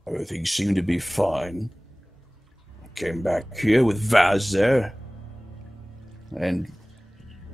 Everything seemed to be fine. I came back here with Vaz there. And, and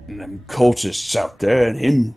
them cultists out there and him.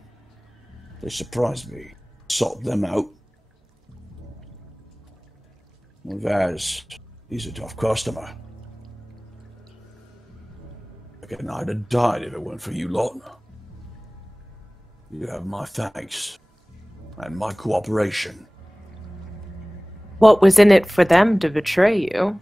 They surprised me. Sought them out. Well, Vaz, he's a tough customer. I reckon I'd have died if it weren't for you lot. You have my thanks and my cooperation. What was in it for them to betray you?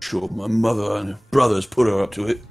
Sure, my mother and brothers put her up to it.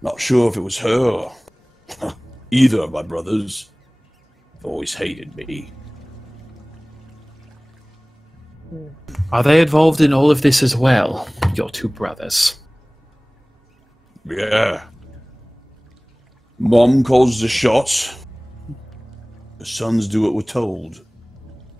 Not sure if it was her or either of my brothers. have Always hated me. Are they involved in all of this as well, your two brothers? Yeah. Mom calls the shots. The sons do what we're told.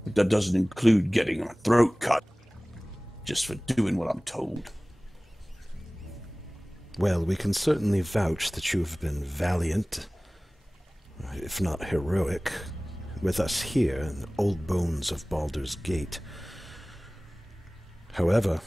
But that doesn't include getting my throat cut. Just for doing what I'm told. Well, we can certainly vouch that you have been valiant, if not heroic, with us here in the old bones of Baldur's Gate. However,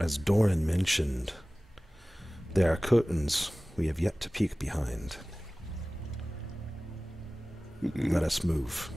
as Dorin mentioned, there are curtains we have yet to peek behind. Let us move.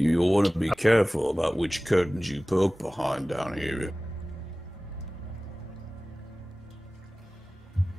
You ought to be careful about which curtains you poke behind down here.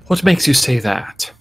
What makes you say that?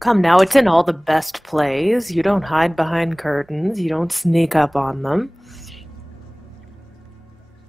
Come now, it's in all the best plays. You don't hide behind curtains. You don't sneak up on them.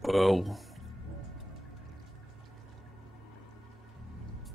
Well,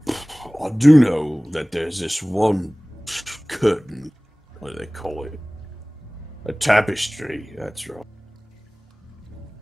I do know that there's this one curtain. What do they call it? A tapestry. That's right.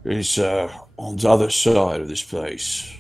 It's uh, on the other side of this place.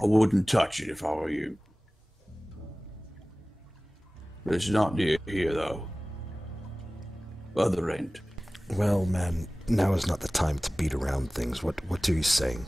I wouldn't touch it if I were you. But it's not near here, though. Other end. Well, man, now is not the time to beat around things. What what are you saying?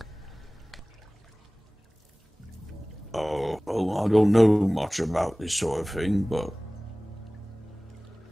Oh, well, I don't know much about this sort of thing, but.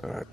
Uh,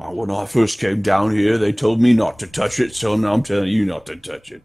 well, when I first came down here, they told me not to touch it, so now I'm telling you not to touch it.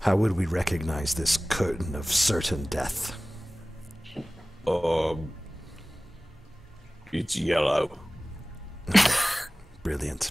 How would we recognize this curtain of certain death? Um. It's yellow. Brilliant.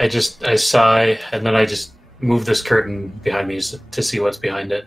I just I sigh and then I just move this curtain behind me to see what's behind it.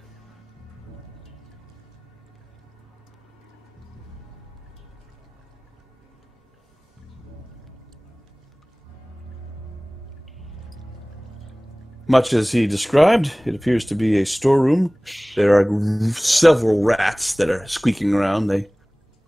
Much as he described, it appears to be a storeroom. There are several rats that are squeaking around. They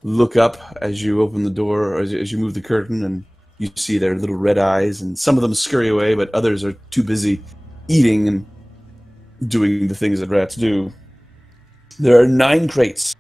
look up as you open the door, or as, you move the curtain, and you see their little red eyes. And some of them scurry away, but others are too busy eating and doing the things that rats do. There are nine crates.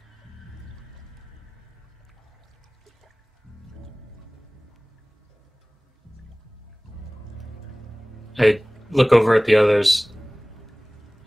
I look over at the others.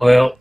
Well,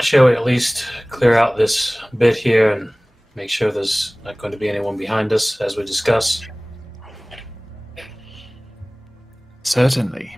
shall we at least clear out this bit here and make sure there's not going to be anyone behind us as we discuss? Certainly.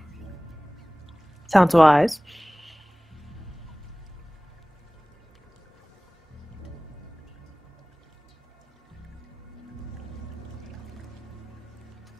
Sounds wise.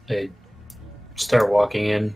They start walking in.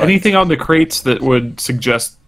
Anything on the crates that would suggest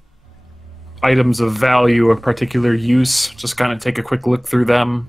items of value or particular use? Just kind of take a quick look through them.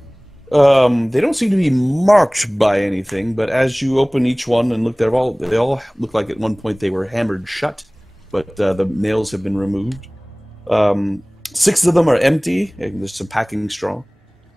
Um, they don't seem to be marked by anything, but as you open each one and look, they're all they all look like at one point they were hammered shut, but uh, the nails have been removed. Um, six of them are empty, and there's some packing straw,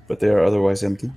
but they are otherwise empty.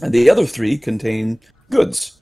And the other three contain goods.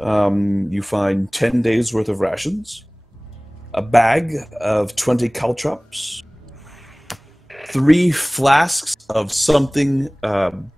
Um, you find ten days worth of rations, a bag of twenty caltrops, three flasks of something. Um,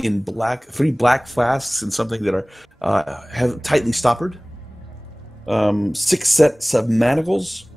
in black, three black flasks and something that are uh, have tightly stoppered. Um, six sets of manacles,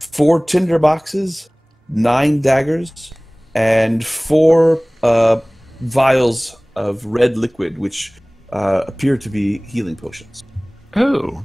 four tinder boxes, nine daggers, and four uh, vials of red liquid, which uh, appear to be healing potions. Oh.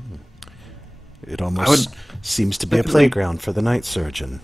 It almost seems to be a playground for the night surgeon.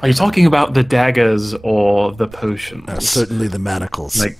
Are you talking about the daggers or the potions? Uh, certainly the manacles. Like,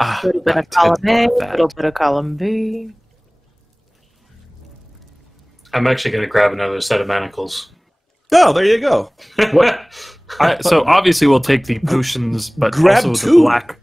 ah, A little bit of right, column A, I a thought that. little bit of column B. I'm actually going to grab another set of manacles. Oh, there you go. I, so obviously we'll take the potions, but Grab also two. the black,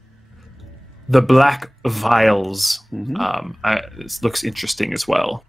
the black vials. Mhm. Um, I, this looks interesting as well.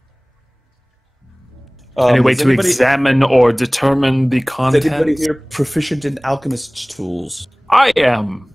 Um, Any way to anybody- examine or determine the content? Is anybody here proficient in alchemist's tools? I am.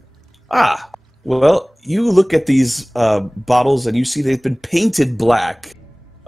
Ah, well, you look at these uh, bottles and you see they've been painted black,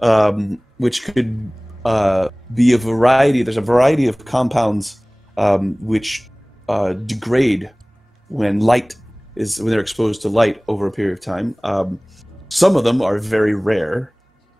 um, which could uh, be a variety. There's a variety of compounds um, which uh, degrade when light is when they're exposed to light over a period of time. Um, some of them are very rare.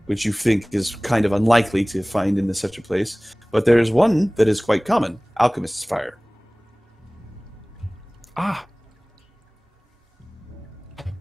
which you think is kind of unlikely to find in such a place. But there is one that is quite common: alchemist's fire. Ah.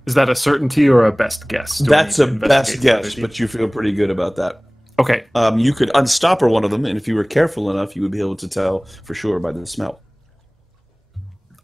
Is that a certainty or a best guess? Do That's a best guess, but you feel pretty good about that. okay. Um, you could unstopper one of them, and if you were careful enough, you would be able to tell for sure by the smell.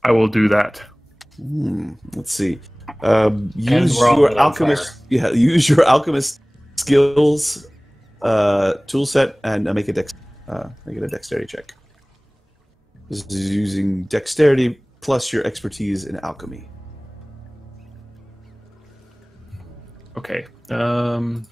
I will do that. Let's see. Um, use your alchemist. Yeah, use your alchemist skills uh, tool set and uh, make a dex. Uh, make it a dexterity check. This is using dexterity plus your expertise in alchemy. Okay. Um,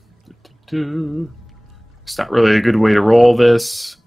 it's not really a good way to roll this.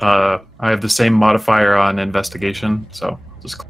Uh, I have the same modifier on investigation, so I'll just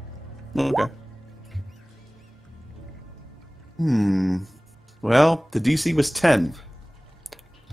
Okay. Hmm. Well, the DC was ten.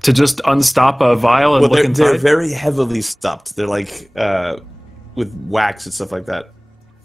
to just unstop a vial and Well, look they're, they're inside. very heavily stopped. They're like uh, with wax and stuff like that.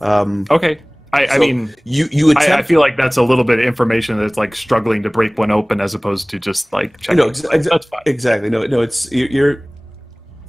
Um, okay. I, I mean, you you attempt. I, I feel like that's a little bit of information that's like struggling to break one open as opposed to just like checking. No, ex- ex- that's fine. Exactly. No, no. It's you're. you're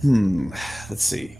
hmm. Let's see.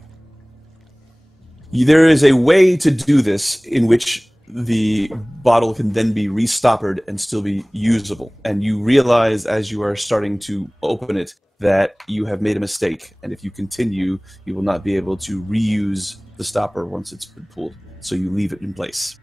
There is a way to do this in which the bottle can then be restoppered and still be usable. And you realize as you are starting to open it that you have made a mistake. And if you continue, you will not be able to reuse the stopper once it's been pulled. So you leave it in place.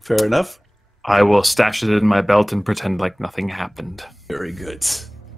Fair enough. I will stash it in my belt and pretend like nothing happened. Very good.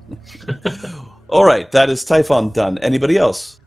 All right, that is Typhon done. Anybody else?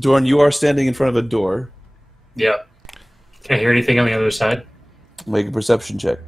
Dorin, you are standing in front of a door. Yeah. Can I hear anything on the other side? Make a perception check.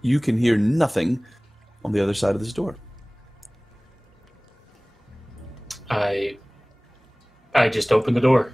You can hear nothing on the other side of this door. I I just opened the door.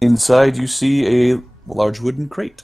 Inside, you see a large wooden crate.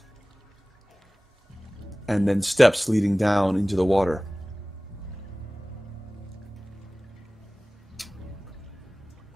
And then steps leading down into the water.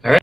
All right.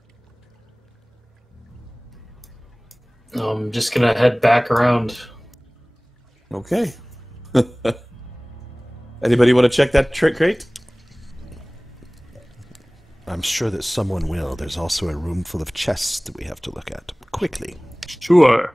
I'm just gonna head back around. Okay. Anybody want to check that trick crate? I'm sure that someone will. There's also a room full of chests that we have to look at. Quickly. Sure.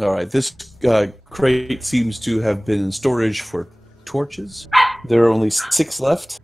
All right, this uh, crate seems to have been in storage for torches. There are only six left.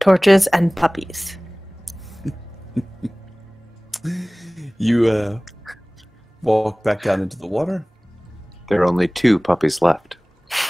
Torches and puppies. You uh, walk back down into the water. There are only two puppies left.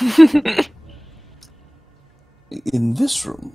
In this room,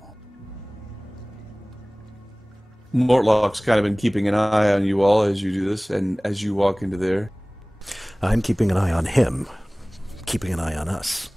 Mortlock's kind of been keeping an eye on you all as you do this, and as you walk into there, I'm keeping an eye on him, keeping an eye on us.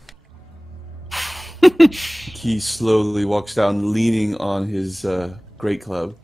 he slowly walks down, leaning on his uh, great club.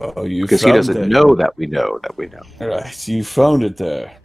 Oh, you Because he doesn't it. know that we know that we know. All right, you found it there.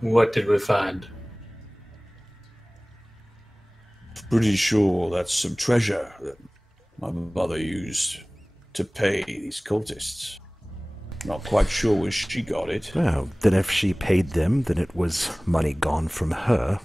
What did we find? Pretty sure that's some treasure that my mother used to pay these cultists. Not quite sure where she got it. Well, then if she paid them, then it was money gone from her.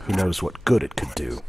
Who knows what good it could do?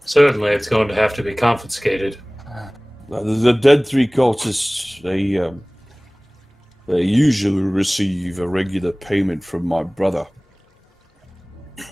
Certainly, it's going to have to be confiscated. Uh, The, the dead three cultists, they um, they usually receive a regular payment from my brother,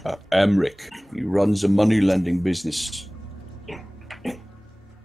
uh, Amrik. He runs a money lending business.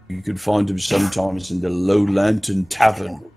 You can find him sometimes in the Low Lantern Tavern.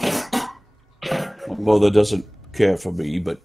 My mother doesn't care for me, but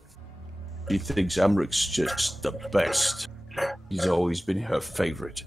he thinks Amrik's just the best. He's always been her favorite.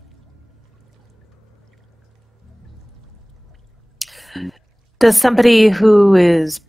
Does somebody who is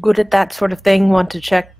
good at that sort of thing want to check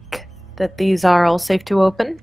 that these are all safe to open?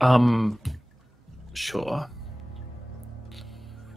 Um, sure.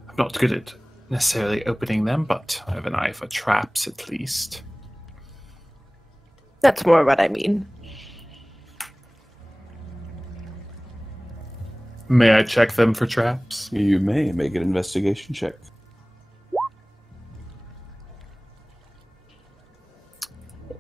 I'm not good at necessarily opening them, but I have an eye for traps at least. That's more what I mean. May I check them for traps? You may make an investigation check.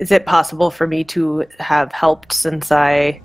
Is it possible for me to have helped since I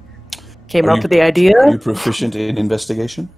came Are up you- with the idea? Are you proficient in investigation?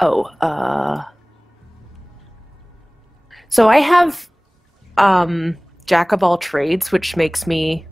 Oh, uh. So I have um jack of all trades, which makes me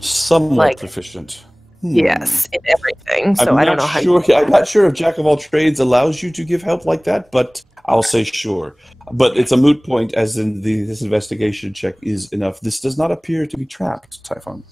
Somewhat Like- proficient. Hmm. yes in everything. So I'm I don't not know how. sure. I'm not sure if Jack of all trades allows you to give help like that, but I'll say sure. But it's a moot point, as in the this investigation check is enough. This does not appear to be trapped, Typhon.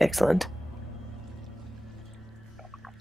Excellent.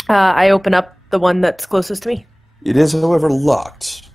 Uh, I open up the one that's closest to me. It is, however, locked.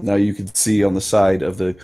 Now you can see on the side of the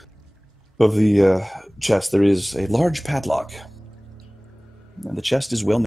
of the uh, chest there is a large padlock, and the chest is well.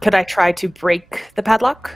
Could I try to break the padlock?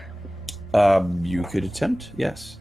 Um, you could attempt, yes.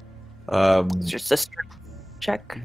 Um, It's just a strength check.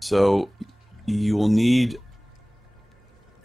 So you will need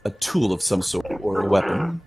a tool of some sort or a weapon.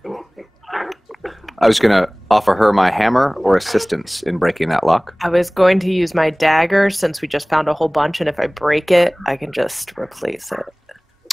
I was going to offer her my hammer or assistance in breaking that lock. I was going to use my dagger since we just found a whole bunch, and if I break it, I can just replace it.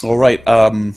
All right. Um,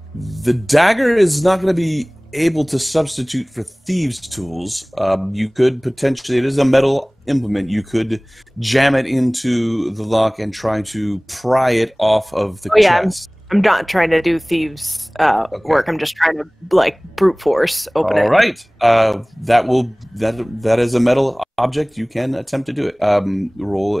the dagger is not going to be able to substitute for thieves' tools. Um, you could potentially, it is a metal implement. You could jam it into the lock and try to pry it off of the Oh, yeah, I'm- I'm not trying to do thieves' uh, Okay. work. I'm just trying to like brute force open All it. right. Uh, that will that that is a metal object. You can attempt to do it. Um, roll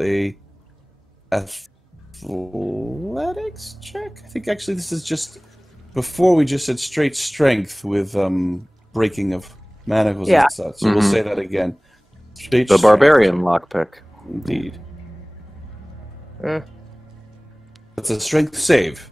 a athletics check. I think actually this is just before we just said straight strength with um breaking of manacles Yeah. and such. So we'll Mhm. say that again. Straight The strength. barbarian lockpick. Indeed. Mm. It's a strength save.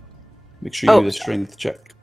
Make sure you Oh. do the strength check.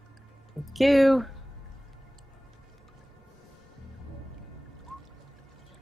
Thank you.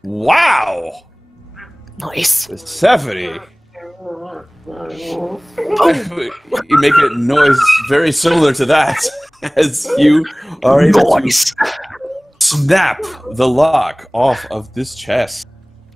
Wow, Nice. Persephone. you make a noise very similar to that as you are able to snap the lock off of this chest.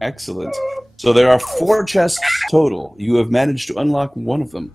Excellent. So there are four chests total. You have managed to unlock one of them.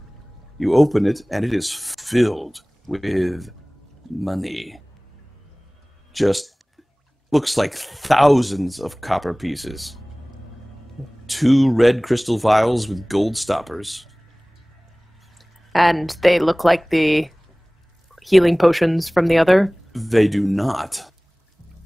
You open it, and it is filled with money. Just looks like thousands of copper pieces. Two red crystal vials with gold stoppers. And they look like the healing potions from the other. They do not.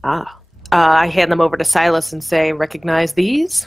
Ah. Uh, I hand them over to Silas and say, "Recognize these?"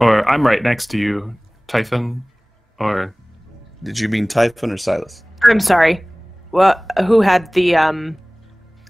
Or I'm right next to you, Typhon. Or Did you mean Typhon or Silas? I'm sorry. Well, who had the um,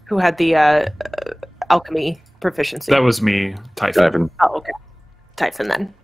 who had the uh, uh, alchemy proficiency? that was me, Typhon. Typhon. oh, okay. Typhon then.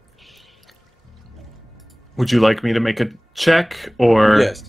Would you like me to make a check or Yes.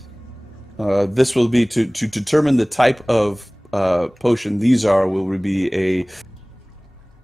Uh, this will be to, to determine the type of uh, potion these are. Will be a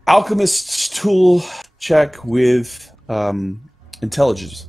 alchemist's tool check with um, intelligence.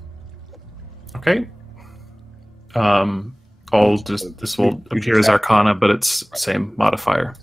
Okay. Um, I'll just this will You- you appear as. Arcana, but it's same modifier.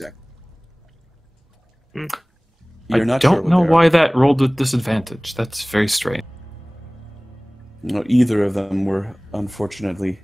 You're I not don't sure know why that rolled with disadvantage. That's very strange. No, either of them were unfortunately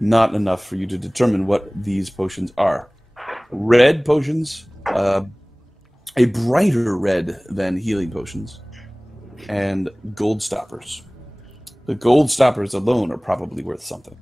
not enough for you to determine what these potions are. Red potions, uh, a brighter red than healing potions, and gold stoppers. The gold stoppers alone are probably worth something.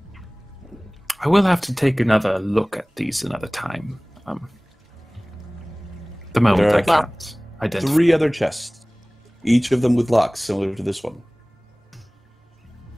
I will have to take another look at these another time. Um, the moment There I are can't identify. Three other chests, each of them with locks similar to this one.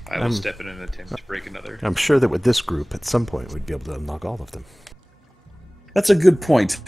I will Um, step in an attempt to break another. I'm sure that with this group, at some point, we'd be able to unlock all of them. That's a good point.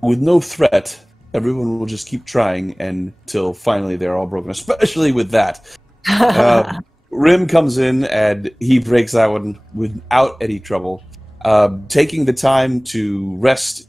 With no threat, everyone will just keep trying until finally they're all broken, especially with that. Uh, Rhimb comes in and he breaks that one without any trouble, um, taking the time to rest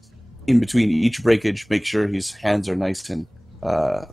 in between each breakage, make sure his hands are nice and uh,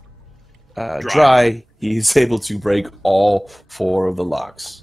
uh, Dry. dry. He's able to break all four of the locks.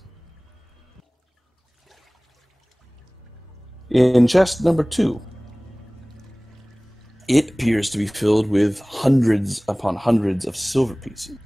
In chest number two, it appears to be filled with hundreds upon hundreds of silver pieces.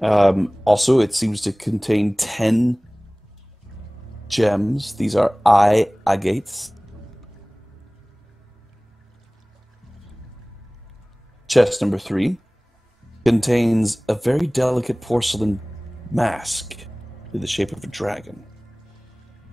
Um, also, it seems to contain 10 gems. These are eye agates. Chest number three contains a very delicate porcelain mask in the shape of a dragon.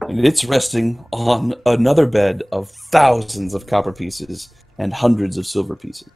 And it's resting on another bed of thousands of copper pieces and hundreds of silver pieces.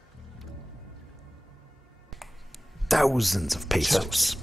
Thousands of pesos.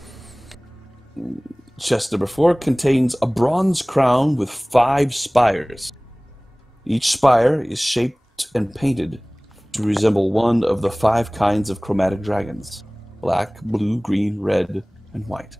Chest number four contains a bronze crown with five spires. Each spire is shaped and painted to resemble one of the five kinds of chromatic dragons black, blue, green, red, and white.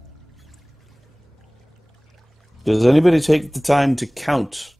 Does anybody take the time to count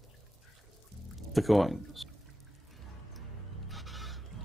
the coins?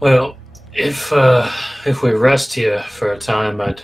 Well, if uh, if we rest here for a time, I'd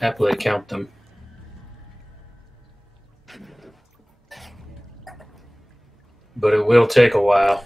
happily count them. But it will take a while.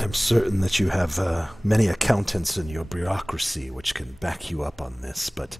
I'm certain that you have uh, many accountants in your bureaucracy which can back you up on this, but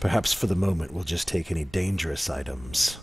perhaps for the moment we'll just take any dangerous items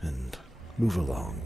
and move along,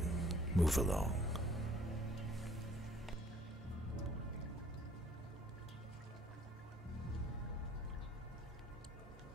move along.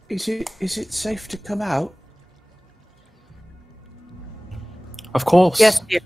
Is it is it safe to come out? Of course. Yes, dear.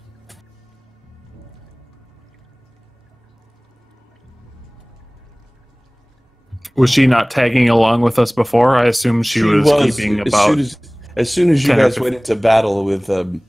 Was she not tagging along with us before? I assume she, was, keeping as about. soon as, as soon as you guys went into battle with um,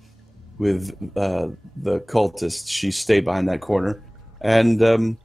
with uh, the cultists, she stayed behind that corner and um,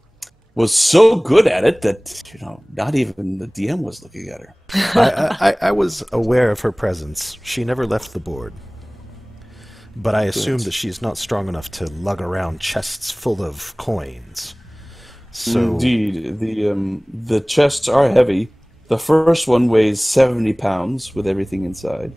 was so good at it that you know not even the DM was looking at her. I, I, I was aware of her presence. She never left the board. But I assume that she's not strong enough to lug around chests full of coins. So Indeed, the um, the chests are heavy. The first one weighs seventy pounds with everything inside.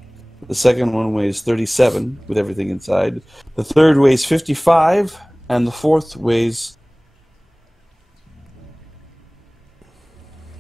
The second one weighs thirty-seven with everything inside. The third weighs fifty-five, and the fourth weighs.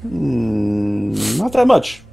Hmm, not that much.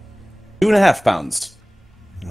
Two and a half pounds.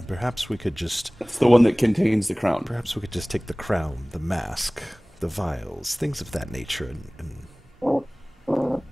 perhaps we could just That's the one that contains the crown. perhaps we could just take the crown, the mask, the vials, things of that nature, and, and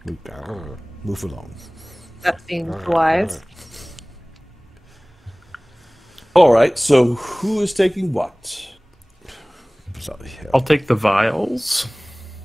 move, move along. That seems wise. All right. So who is taking what? So, yeah. I'll take the vials.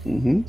Mm-hmm.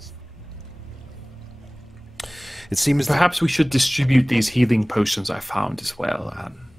It seems that Perhaps we should distribute these healing potions I found as well. Um,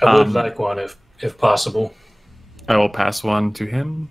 I would Um, like one if if possible. I will pass one to him.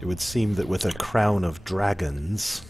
It would seem that with a crown of dragons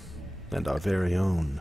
and our very own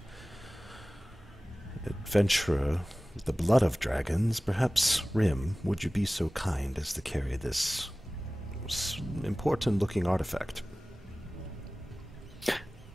adventurer with the blood of dragons, perhaps Rhimb, would you be so kind as to carry this important looking artifact?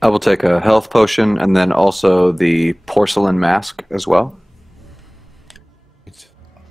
I will take a health potion and then also the porcelain mask as well.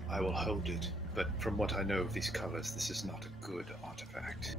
I will hold it, but from what I know of these colors, this is not a good artifact.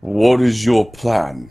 What is your plan?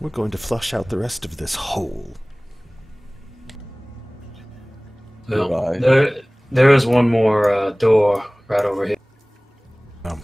We're going to flush out the rest of this hole. Well, there there is one more uh, door right over here.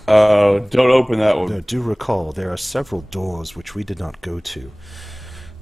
Uh, don't open that one. Now, do recall there are several doors which we did not go to.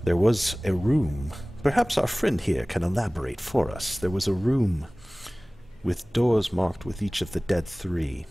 There was a room. Perhaps our friend here can elaborate for us. There was a room with doors marked with each of the dead three.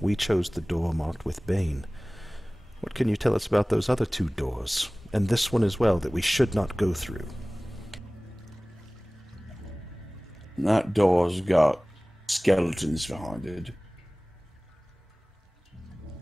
We chose the door marked with Bane. What can you tell us about those other two doors? And this one as well that we should not go through. That door's got skeletons behind it.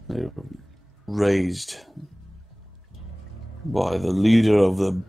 They were raised by the leader of the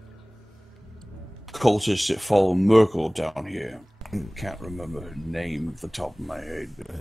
cultists that follow Myrkul down here. Can't remember her name off the top of my head. But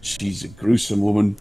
she's a gruesome woman,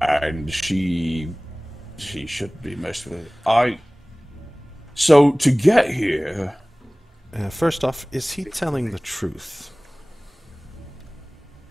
and she she should be messed with. I. So to get here, Uh, first off, is he telling the truth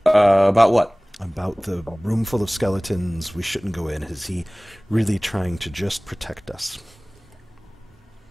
uh, about what? about the room full of skeletons? We shouldn't go in. Is he really trying to just protect us?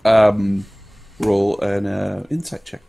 Um, roll an uh, insight check,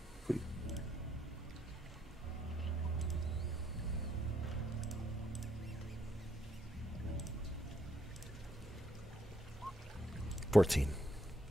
please. Fourteen.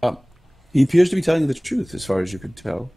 Um, he appears to be telling the truth, as far as you could tell.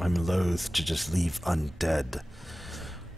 I'm loath to just leave undead.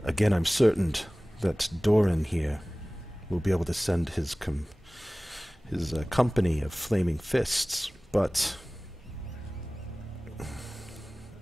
Again, I'm certain that Dorin here will be able to send his com- his uh, company of flaming fists, but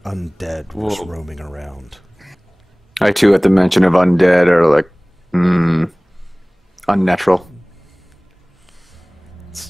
undead was Whoa. roaming around. I too, at the mention of undead, are like, hmm, unnatural.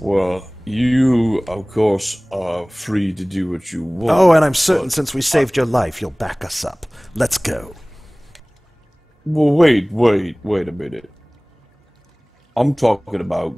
Well, you, of course, are free to do what you want. Oh, and I'm certain since we saved your life, you'll back us up. Let's go. Well, wait, wait, wait a minute. I'm talking about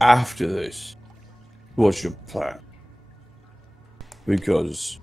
after this. What's your plan? Because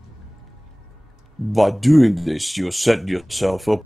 by doing this, you're setting yourself up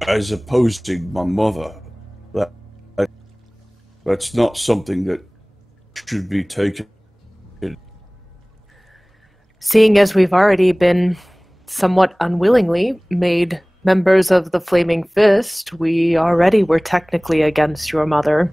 as opposing my mother. That, that that's not something that should be taken. Seeing as we've already been somewhat unwillingly made members of the Flaming Fist, we already were technically against your mother.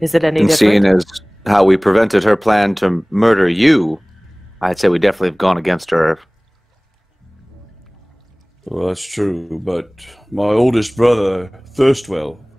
Is it any And different? seeing as how we prevented her plan to murder you, I'd say we definitely have gone against her. Well, that's true, but my oldest brother, Thurstwell, he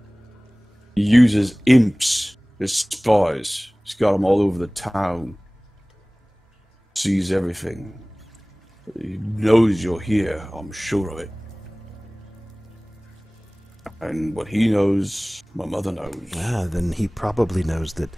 uses imps as spies. He's got them all over the town. Sees everything. He knows you're here, I'm sure of it. And what he knows, my mother knows. Ah, then he probably knows that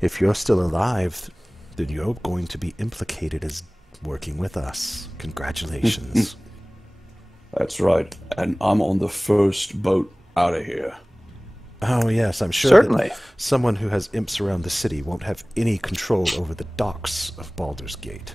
if you're still alive, then you're going to be implicated as working with us. Congratulations. That's right. And I'm on the first boat out of here. Oh, yes, I'm sure Certainly. that someone who has imps around the city won't have any control over the docks of Baldur's Gate.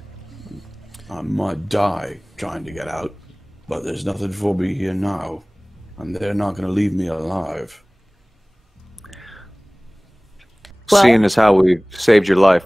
I might die trying to get out, but there's nothing for me here now, and they're not going to leave me alive. Well- Seeing as how we've saved your life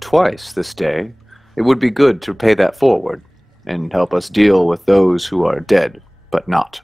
twice this day, it would be good to pay that forward and help us deal with those who are dead but not.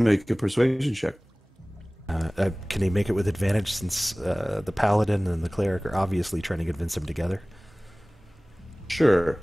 Make a persuasion check. Uh, uh, can he make it with advantage since uh, the paladin and the cleric are obviously trying to convince him together? Sure.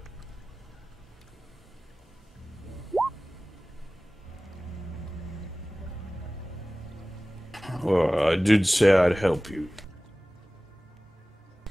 Well, I did say I'd help you,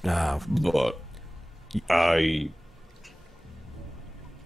Ah, but I.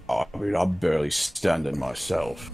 I mean, I'm barely standing myself.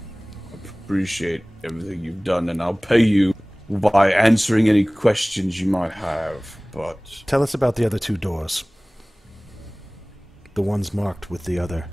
Appreciate everything you've done, and I'll pay you by answering any questions you might have, but. tell us about the other two doors. The ones marked with the other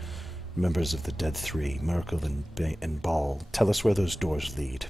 members of the Dead Three, Myrkul and, ba- and Bhaal. Tell us where those doors lead.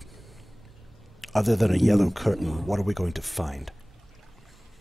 Other than a yellow mm. curtain, what are we going to find?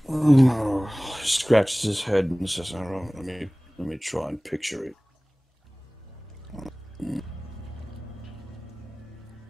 Oh, scratches his head and says, "I don't. Let me let me try and picture it."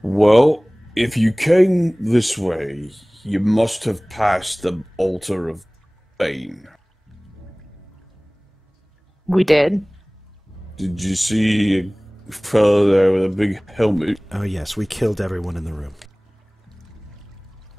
Well, if you came this way, you must have passed the altar of Bane. we did. Did you see a fellow there with a big helmet? Oh, yes, we killed everyone in the room.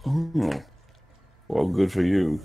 Oh, well, good for you.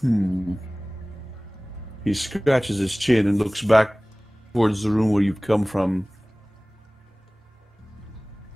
Hmm. He scratches his chin and looks back towards the room where you've come from.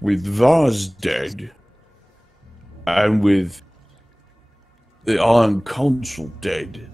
With Vaz dead, and with the Iron Council dead,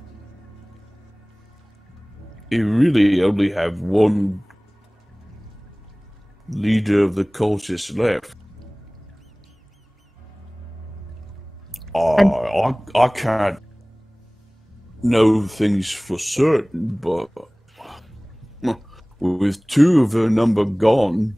you really only have one leader of the cultists left. Uh, I, I can't know things for certain, but with two of her number gone,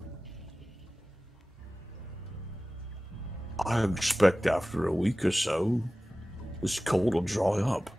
I expect after a week or so, this cold will dry up.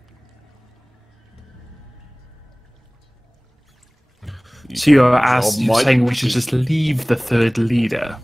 So you're, Job ask, you're might saying we should just leave the third leader?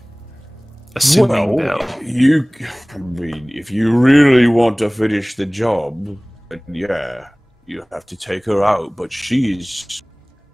Assuming well, they'll. you, I mean, if you really want to finish the job, then yeah, you have to take her out. But she's,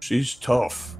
she's tough.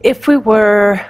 If we were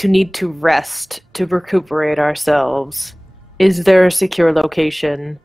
to need to rest to recuperate ourselves, is there a secure location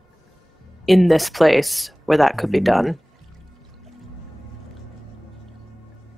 in this place where that could be done?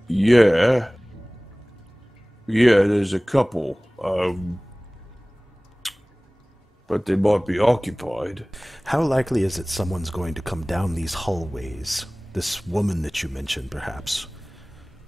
Yeah. Yeah, there's a couple. Um, but they might be occupied. How likely is it someone's going to come down these hallways? This woman that you mentioned, perhaps,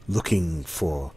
looking for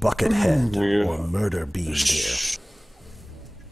Buckethead hmm. yeah. or murder being here.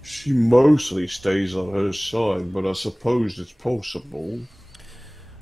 She mostly stays on her side, but I suppose it's possible.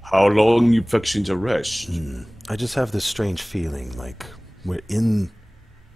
How long you fixing to rest? Hmm. I just have this strange feeling like we're in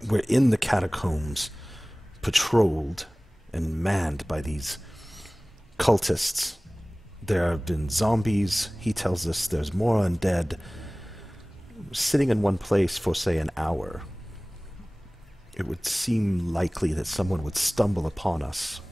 we're in the catacombs, patrolled and manned by these cultists. There have been zombies. He tells us there's more undead. Sitting in one place for say an hour. It would seem likely that someone would stumble upon us,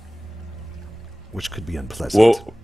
which could be unpleasant. Well,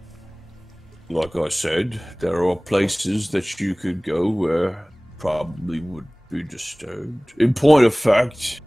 like I said, there are places that you could go where probably would be disturbed. In point of fact,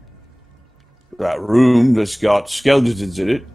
that room that's got skeletons in it,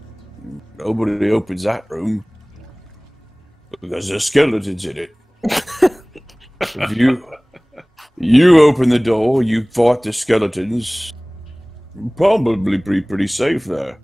nobody opens that room because there's skeletons in it. if you you open the door, you fight the skeletons, probably be pretty safe there.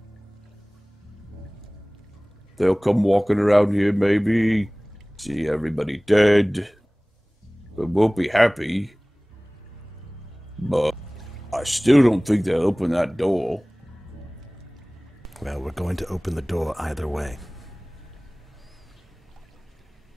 They'll come walking around here, maybe see everybody dead, but won't be happy. But I still don't think they'll open that door. well, we're going to open the door either way,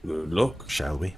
Good luck. shall we?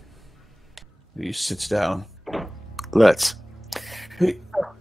He sits down. Let's.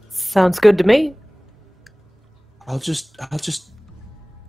Sounds good to me. I'll just, I'll just,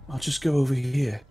I'll just go over here.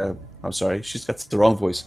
Uh, I'm sorry, she's got the wrong voice.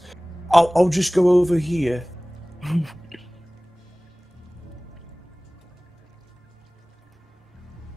I'll, I'll just go over here.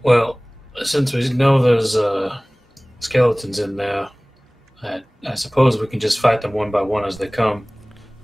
Well, since we know there's uh, skeletons in there, I, I suppose we can just fight them one by one as they come.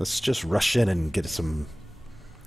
Let's just rush in and get some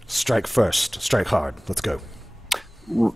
strike first, strike hard. Let's go.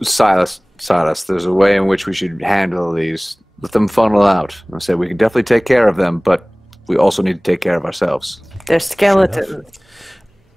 Silas, Silas, there's a way in which we should handle these. Let them funnel out. I said we can definitely take care of them, but we also need to take care of ourselves. They're skeletons.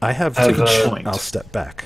I have Have, two. uh, point. I'll step back.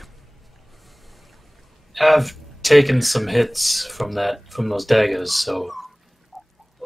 I've taken some hits from that from those daggers, so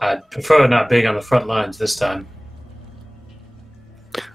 I'd prefer not being on the front lines this time.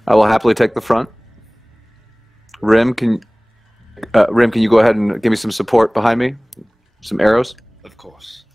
I will happily take the front. Rhimb, can uh, Rhimb, can you go ahead and give me some support behind me? Some arrows. Of course.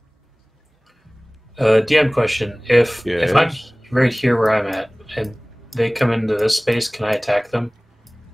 Uh, DM question: If if I'm right here where I'm at and they come into this space, can I attack them?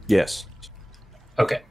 Yes. Okay.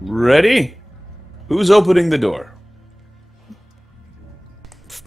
Ready? Who's opening the door?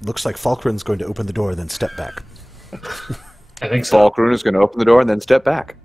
Looks like Falkrunn's going to open the door, and then step back. I think so. Falkrunn is going to open the door and then step back.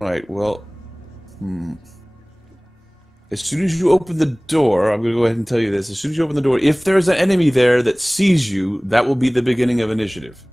Right, well, hmm. As soon as you open the door, I'm going to go ahead and tell you this. As soon as you open the door, if there's an enemy there that sees you, that will be the beginning of initiative.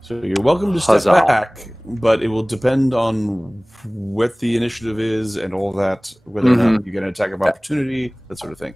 So you're welcome to step Huzzah. back, but it will depend on what the initiative is and all that, whether or not you get an attack of opportunity, that sort of thing.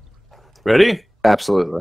Ready? Absolutely.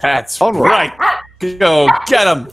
That's Onward. right. Go get him.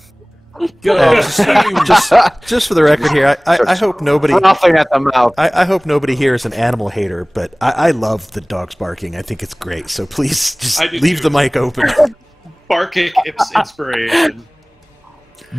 Go. Um, just, just for the record here, I, I, I hope nobody. Frothing at the mouth. I, I hope nobody here is an animal hater, but I, I love the dogs barking. I think it's great. So please just leave too. the mic open. Barkic ins- inspiration.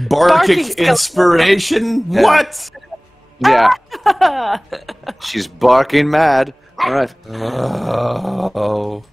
Barking Barking inspiration? Yeah. What? Yeah. She's barking mad. All right. Oh.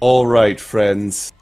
All right, friends.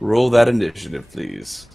Roll that initiative, please.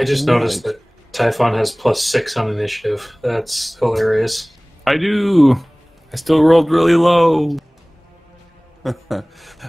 I just noticed that Typhon has plus six on initiative. That's hilarious. I do. I still rolled really low.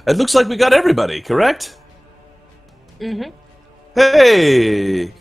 It looks like we got everybody, correct? Mm-hmm. Hey!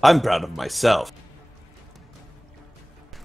I'm proud of myself.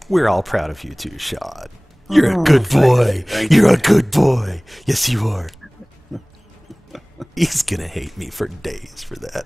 We're all proud of you too, Sean. You're a good boy. Thank You're you. a good boy. Yes, you are. He's gonna hate me for days for that.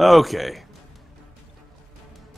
Okay.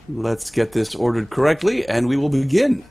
Let's get this ordered correctly, and we will begin.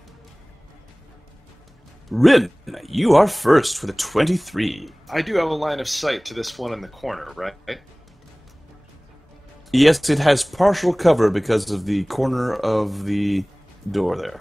Rin, you are first for the 23. I do have a line of sight to this one in the corner, right? Yes, it has partial cover because of the corner of the door there.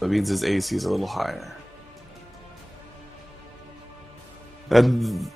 That means his AC is a little higher. And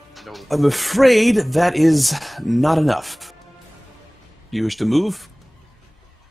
I'm afraid that is not enough. Do you wish to move?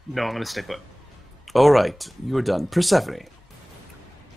No, I'm going to stay put. All right, you are done. Persephone.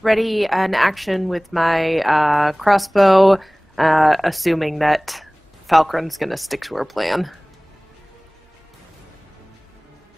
Ready an action with my uh, crossbow, uh, assuming that Falkrunn's going to stick to her plan.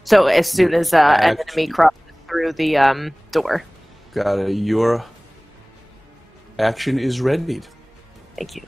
So as soon as uh, an enemy Action. Crosses through the um, door. Got it. Your action is readied. Thank you.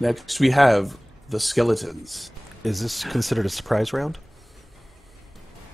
Next, we have the skeletons. Is this considered a surprise round?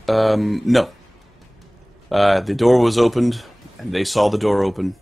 Um, no. Uh, the door was opened, and they saw the door open,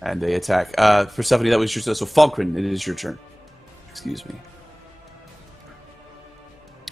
and they attack. Uh, Persephone, that was your so Falkrunn. It is your turn. Excuse me.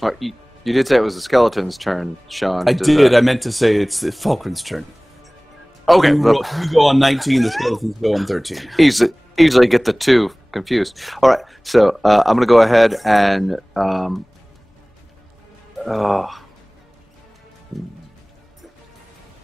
All right, you, you did say it was the skeleton's turn, Sean. I did. that- I meant to say it's Falkrunn's turn. okay, You, well, you go on 19. The skeletons go on 13. easily, easily get the two confused. All right, so uh, I'm going to go ahead and. Um, oh.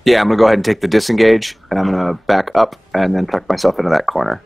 Yeah, I'm going to go ahead and take the disengage, and I'm going to back up and then tuck myself into that corner.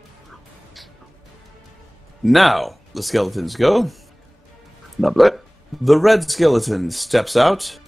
Now the skeletons go. Lovely. The red skeleton steps out,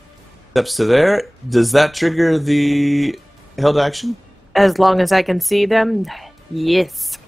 steps to there. Does that trigger the held action? As long as I can see them, yes.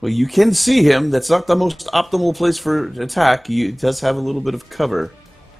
Well, you can see him. That's not the most optimal place for attack. He does have a little bit of cover.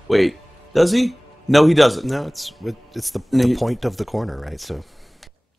Wait, does he? No, he doesn't. No, it's it's the, the you- point of the corner, right? So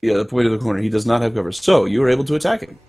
Yeah, the point of the corner. He does not have cover. So you were able to attack him.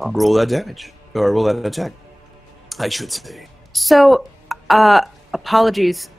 Roll that damage. Or roll that attack. I should say. So, uh, apologies.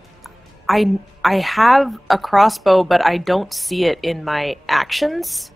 I I have a crossbow, but I don't see it in my actions.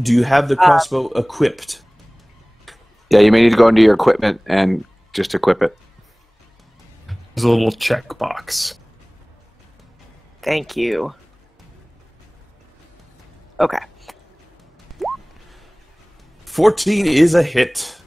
Do you have the crossbow equipped? Yeah, you may need to go into your equipment and just equip it. There's a little checkbox. Thank you. Okay. 14 is a hit.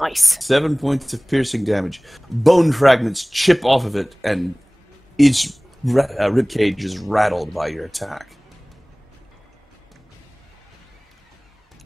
Nice. Seven points of piercing damage. Bone fragments chip off of it, and each uh, rib cage is rattled by your attack.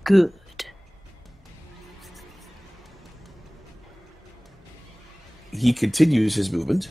Good. He continues his movement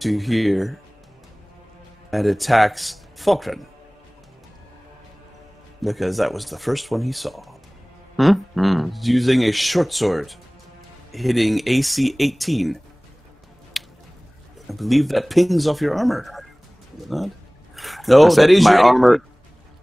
to here and attacks Falkrunn. Because that was the first one he saw. Hmm? Using a short sword, hitting AC 18. I believe that pings off your armor. Is not? No, that is my your armor.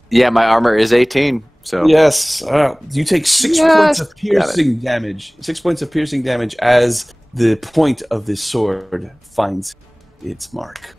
Yeah, my armor is 18. So Yes. Uh, you take six Yes. points of piercing damage. Six points of piercing damage as the point of this sword finds its mark.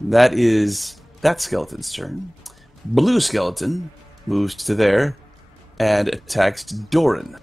That is that skeleton's turn. Blue skeleton moves to there and attacks Dorin.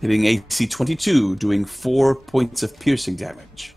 Hitting AC 22, doing four points of piercing damage.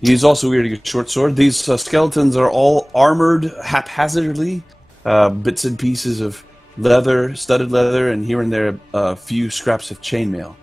He's also wielding a short sword. These uh, skeletons are all armored haphazardly, uh, bits and pieces of leather, studded leather, and here and there a few scraps of chainmail.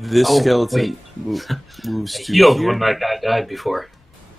This Oh, skeleton wait. mo- moves to healed here. when that guy died before.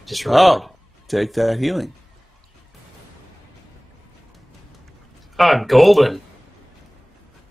Just remembered. Oh, take that healing. I'm golden.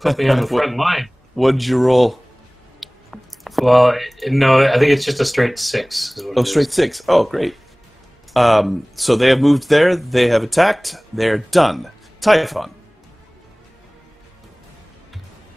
Put me on the What- front line. What'd you roll? Well, no, I think it's just a straight six. is what Oh, it is. straight six. Oh, great. Um, so they have moved there. They have attacked. They're done. Typhon.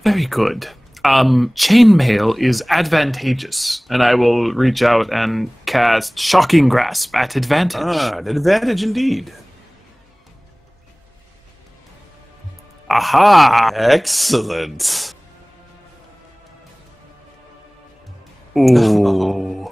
Very good. Um, chainmail is advantageous, and I will reach out and cast Shocking Grasp at advantage. Ah, an advantage indeed. Aha! Excellent. Ooh.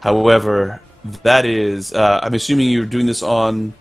However, that is. Uh, I'm assuming you're doing this on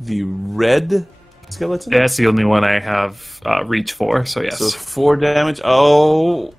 the red skeleton. That's the only one I have uh, reach for, so yes. So four damage. Oh,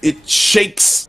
it shakes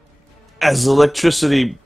as electricity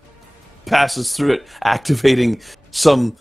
passes through it, activating some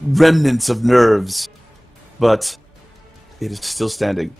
remnants of nerves, but it is still standing.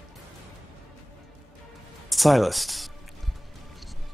Silas.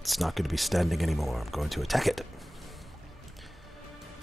It's not going to be standing anymore. I'm going to attack it.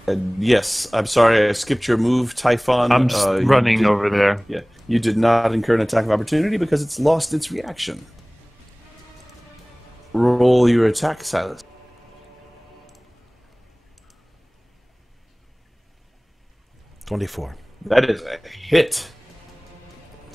And yes, I'm sorry I skipped your move, Typhon. I'm just Uh, running did- over there. Yeah, you did not incur an attack of opportunity because it's lost its reaction. Roll your attack, Silas. Twenty-four. That is a hit.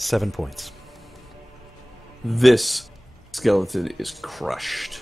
Seven points. This skeleton is crushed.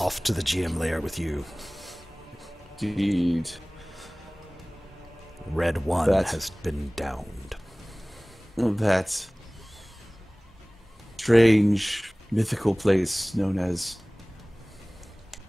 Off to the GM lair with you. Indeed. Red one That's- has been downed. That strange, mythical place known as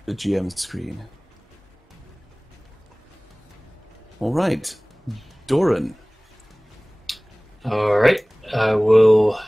the GM screen. All right, Dorin. All right, I will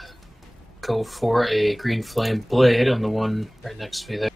go for a green flame blade on the one right next to me there.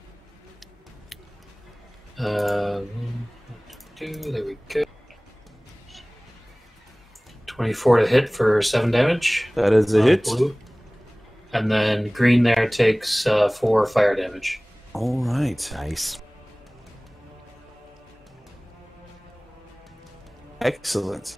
Uh, two, there we go. Twenty-four to hit for seven damage. That is a on hit. blue. And then green there takes uh, four fire damage. All right. Nice. Excellent.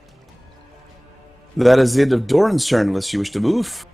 That is the end of Dorin's turn, unless you wish to move.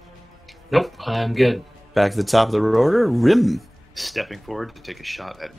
Nope, I'm good. Back to the top of the order, Rhimb. Stepping forward to take a shot at.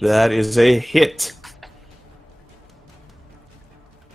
That is a hit.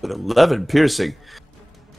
With 11 piercing.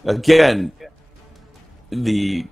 Again, the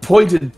pointed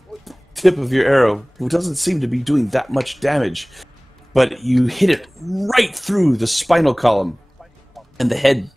tip of your arrow who doesn't seem to be doing that much damage, but you hit it right through the spinal column, and the head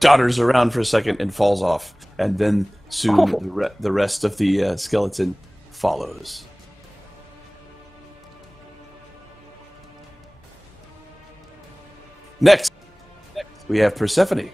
dodders around for a second and falls off. And then soon Oh. the, re- the rest of the uh, skeleton follows. Next, we have Persephone.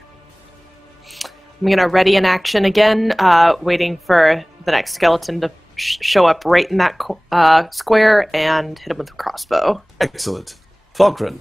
I'm gonna ready in action again, uh, waiting for the next skeleton to sh- show up right in that uh, square and hit him with a crossbow. Excellent. Falkrunn.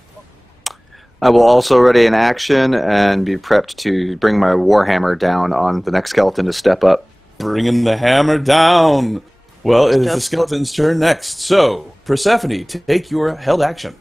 I will also ready an action and be prepped to bring my warhammer down on the next skeleton to step up. Bringing the hammer down. Well, it is the skeleton's turn next. So, Persephone, take your held action.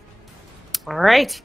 All right.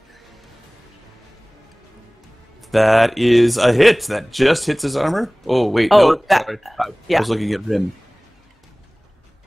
That is a hit. That just hits his armor. Oh, wait. Oh, no. that- sorry. I yeah. was looking at Rhimb.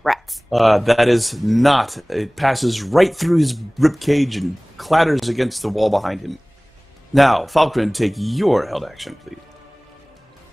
Rats. Uh, that is not. It passes right through his ribcage and clatters against the wall behind him. Now, Falkrunn, take your held action, please.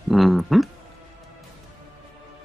Mm-hmm.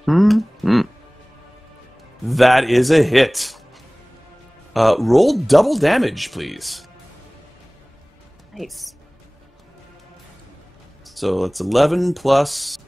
Mm-hmm. That is a hit. Uh, roll double damage, please. Nice. So that's 11 plus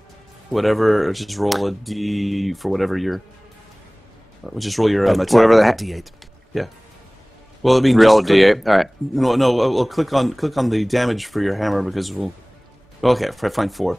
whatever, just roll a d for whatever your. Uh, we'll just roll your um, attack. Whatever the heck. D8. Yeah. Well, I mean, Real just D8. All right. No, no. We'll click on click on the damage for your hammer because we'll Okay, if I find four.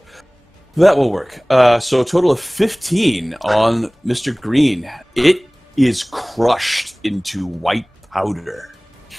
That will work. Uh, so a total of 15 on Mr. Green. It is crushed into white powder.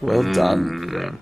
well done.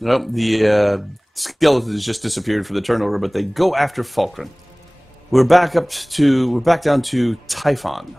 Nope, the uh, skeleton has just disappeared from the turnover, but they go after Falkrunn. We're back up to we're back down to Typhon.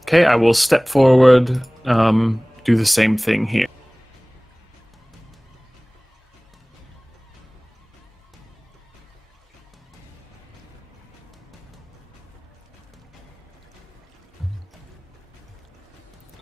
Okay, I will step forward, um, do the same thing here.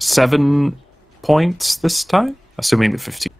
Seven points this time, assuming the 15.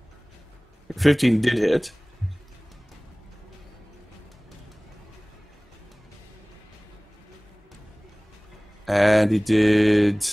15 did hit. And he did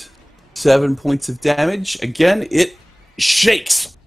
seven points of damage. Again, it shakes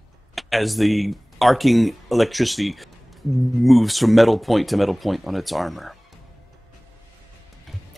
as the arcing electricity moves from metal point to metal point on its armor.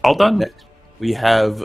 All done? Next, we have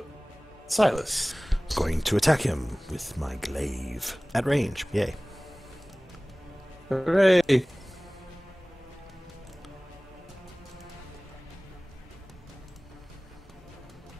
Silas. Going to attack him with my glaive at range. Yay. Hooray!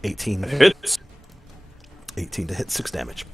Eighteen. Hits. 18 to hit, 6 damage.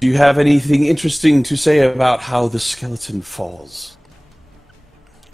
Do you have anything interesting to say about how the skeleton falls?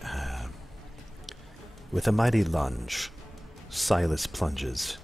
Uh, with a mighty lunge, Silas plunges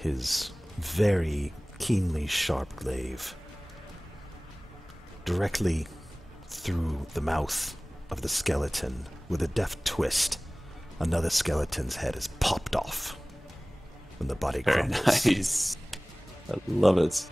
his very keenly sharp glaive directly through the mouth of the skeleton. With a deft twist, another skeleton's head is popped off when the body Very crumbles. nice. I love it.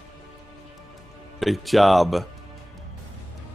Great job.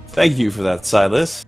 Thank you for that, Silas.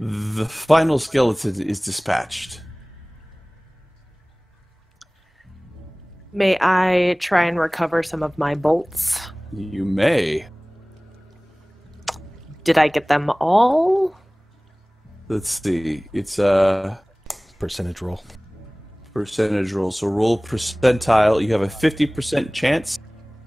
The final skeleton is dispatched. May I try and recover some of my bolts? You may. Did I get them all? Let's see. It's a Percentage roll. percentage roll. So roll percentile. You have a 50% chance.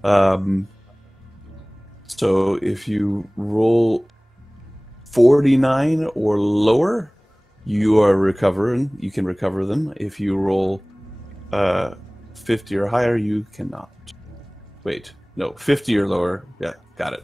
Um, so if you roll 49 or lower, you are recovering. You can recover them. If you roll uh, 50 or higher, you cannot. Wait, no, 50 or lower. Yeah, got it.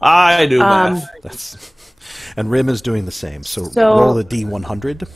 I do Um, math. That's and Rhimb is doing the same. So, So- roll a D100,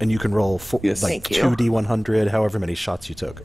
and you can roll four, Yes. like Thank you. two D100, however many shots you took.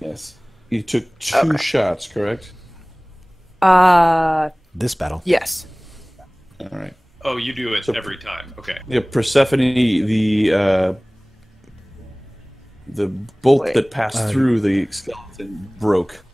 Yes. You took two shots, correct? Uh, This battle. yes. All right. Oh, you do it So- every time. Okay. Yeah, Persephone, the uh, the bolt Wait. that passed Uh, through the skeleton broke.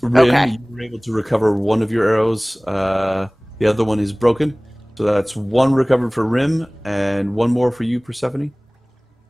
Rhimb, Okay. you were able to recover one of your arrows. Uh, the other one is broken, so that's one recovered for Rhimb and one more for you, Persephone.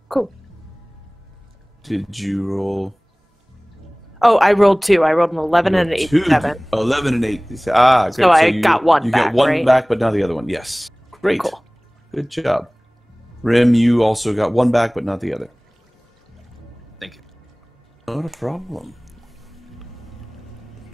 Cool. Did you roll Oh, I rolled two. I rolled an 11 and an 8 two? seven. Oh, 11 and eight. You say, Ah, great. So I you, got one You back, got one right? back, but not the other one. Yes. Great. Cool. Good job. Rhimb, you also got one back, but not the other. Thank you. Not a problem.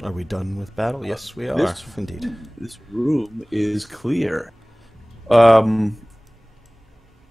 Are we done with battle? Yes, we are. this- Indeed. This room is clear. Um,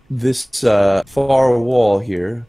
this uh, far wall here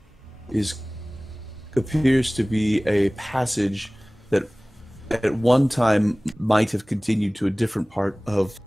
is appears to be a passage that at one time might have continued to a different part of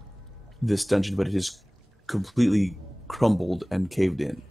this dungeon, but it is completely crumbled and caved in.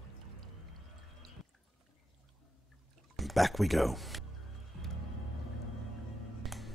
Back we go.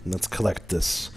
Let's collect this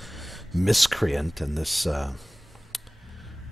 miscreant and this uh,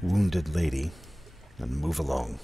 wounded lady and move along.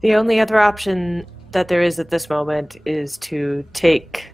The only other option that there is at this moment is to take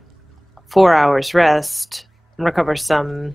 four hours rest and recover some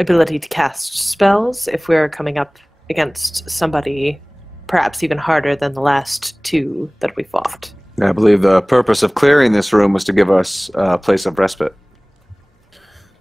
ability to cast spells if we're coming up against somebody perhaps even harder than the last two that we fought. I believe the purpose of clearing this room was to give us a place of respite.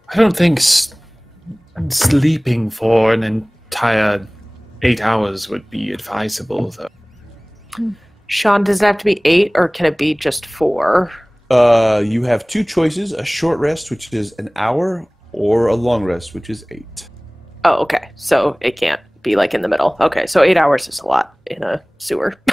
I don't think s- sleeping for an entire eight hours would be advisable, though. Sean, does it have to be eight or can it be just four? Uh, you have two choices: a short rest, which is an hour, or a long rest, which is eight. Oh, okay. So it can't be like in the middle. Okay, so eight hours is a lot in a sewer.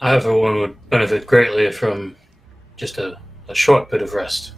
I, for one, would benefit greatly from just a, a short bit of rest.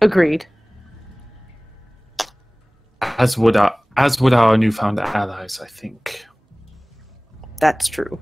Agreed. As would our as would our newfound allies, I think. That's true.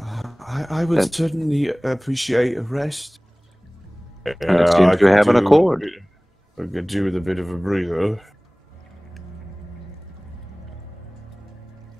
I, I would That- certainly appreciate a rest. And it seems to have an accord. I could do with a bit of a breather.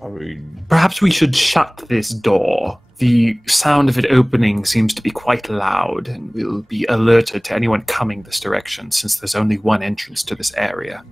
I mean, Perhaps we should shut this door. The sound of it opening seems to be quite loud, and we'll be alerted to anyone coming this direction since there's only one entrance to this area.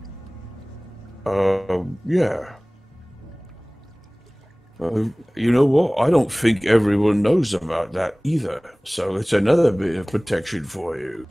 uh, yeah. Uh, you know what? I don't think everyone knows about that either. So it's another bit of protection for you.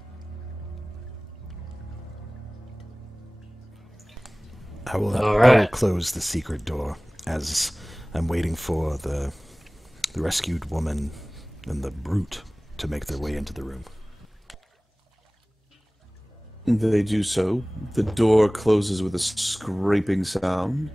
I will, All I will close the secret door as I'm waiting for the the rescued woman and the brute to make their way into the room. They do so. The door closes with a scraping sound.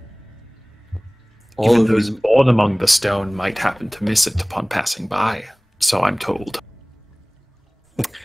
All Even of those you, born among the stone might happen to miss it upon passing by, so I'm told.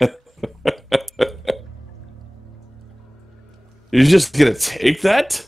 you're just gonna take that?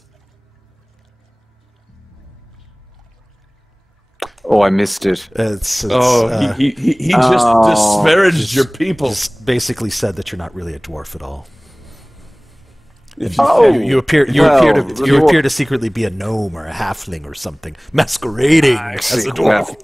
Oh, I missed it. It's, it's, Oh, uh, he, he, he he just Oh. disparaged your people. just basically said that you're not really a dwarf at all. If you- Oh, You, you oh, appear you well, appear to you dwarf- appear to secretly be a gnome or a halfling or something, masquerading as see. a dwarf.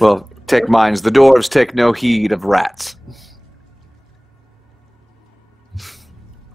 Well, take minds. The dwarves take no heed of rats.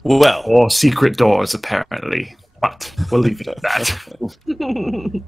well, Or secret doors, apparently. But we'll leave it at that.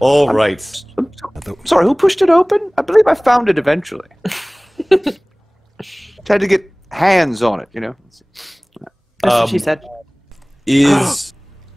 all right. Sorry, who pushed it open? I believe I found it eventually. Had to get hands on it, you know. That's what she Um, said. Is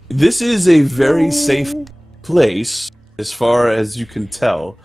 this is a very safe place as far as you can tell.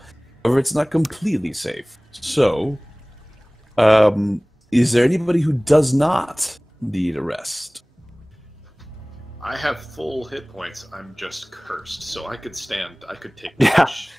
However, it's not completely safe. So, um, is there anybody who does not need a rest? I have full hit points. I'm just cursed, so I could stand. I could take Yeah. damage.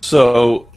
So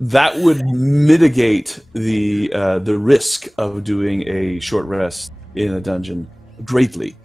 that would mitigate the uh, the risk of doing a short rest in a dungeon greatly.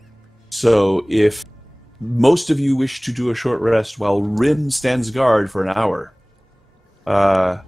So if most of you wish to do a short rest while Rhimb stands guard for an hour, uh,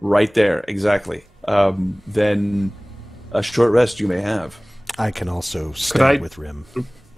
right there, exactly, um, then a short rest you may have. I can also stay I- with Rhimb.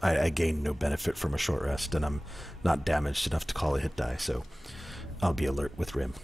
I, I gain no benefit from a short rest, and I'm not damaged enough to call a hit die, so I'll be alert with Rhimb.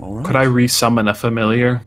All right. Could I resummon a familiar?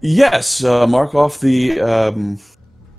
Yes, uh, mark off the um,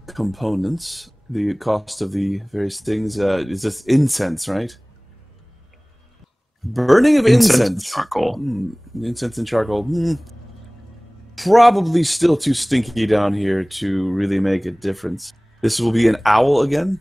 components, the cost of the various things. Uh, is this incense, right? Burning of Incense incense. and charcoal. Hmm, incense and charcoal. Hmm. Probably still too stinky down here to really make a difference. This will be an owl again.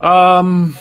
Um,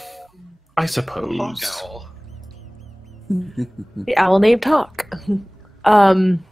I Hawk suppose. owl. The owl named Hawk. um,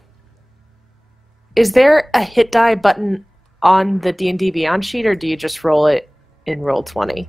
is there a hit die button on the D and D Beyond sheet, or do you just roll it in roll twenty?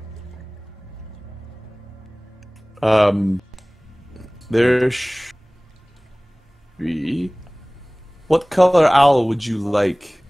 Um, there should be. What color owl would you like?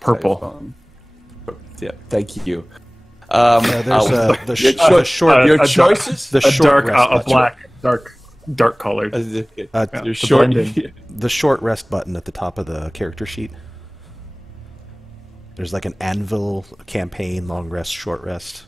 Purple. Typhon? Yeah, thank you. Um, Yeah, there's owl. uh, the, sh- cho- the short uh, your a dark- choices. the a short dark, rest uh, a black, dark, dark colored. Uh, Uh, your short. blend the short rest button at the top of the character sheet. There's like an anvil campaign, long rest, short rest.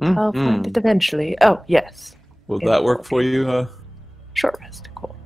I'll find it eventually. Oh yes, Will that work for you? Uh, short rest. Cool.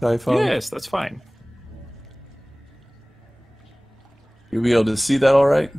Typhon? Yes, that's fine. You'll be able to see that all right?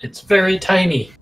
It's very tiny.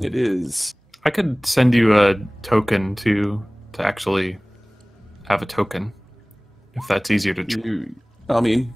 It is. I could send you a token to to actually have a token, if that's easier to. Tr- You, I mean,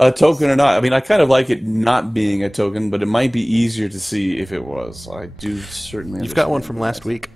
a token or not. I mean, I kind of like it not being a token, but it might be easier to see if it was. I do certainly. You've got one understand from that. last week.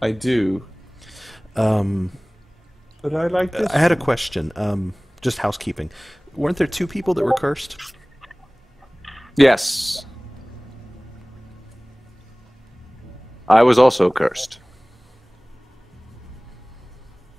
I do. Um, But I like this. I had a question. Um, just housekeeping. Weren't there two people that were cursed? Yes. I was also cursed.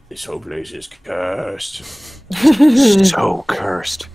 This whole place is cursed. so cursed.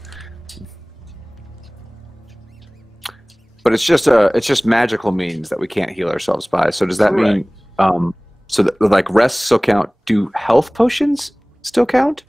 But it's just a it's just magical means that we can't heal ourselves by. So does that mean um so that like rests still count? Do health potions still count?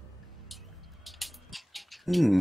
Hmm.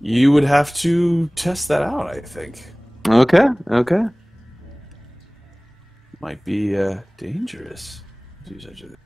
You would have to test that out. I think Okay, okay. Might be uh, dangerous. such a.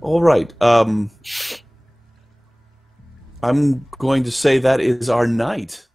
All right. Um, I'm going to say that is our night.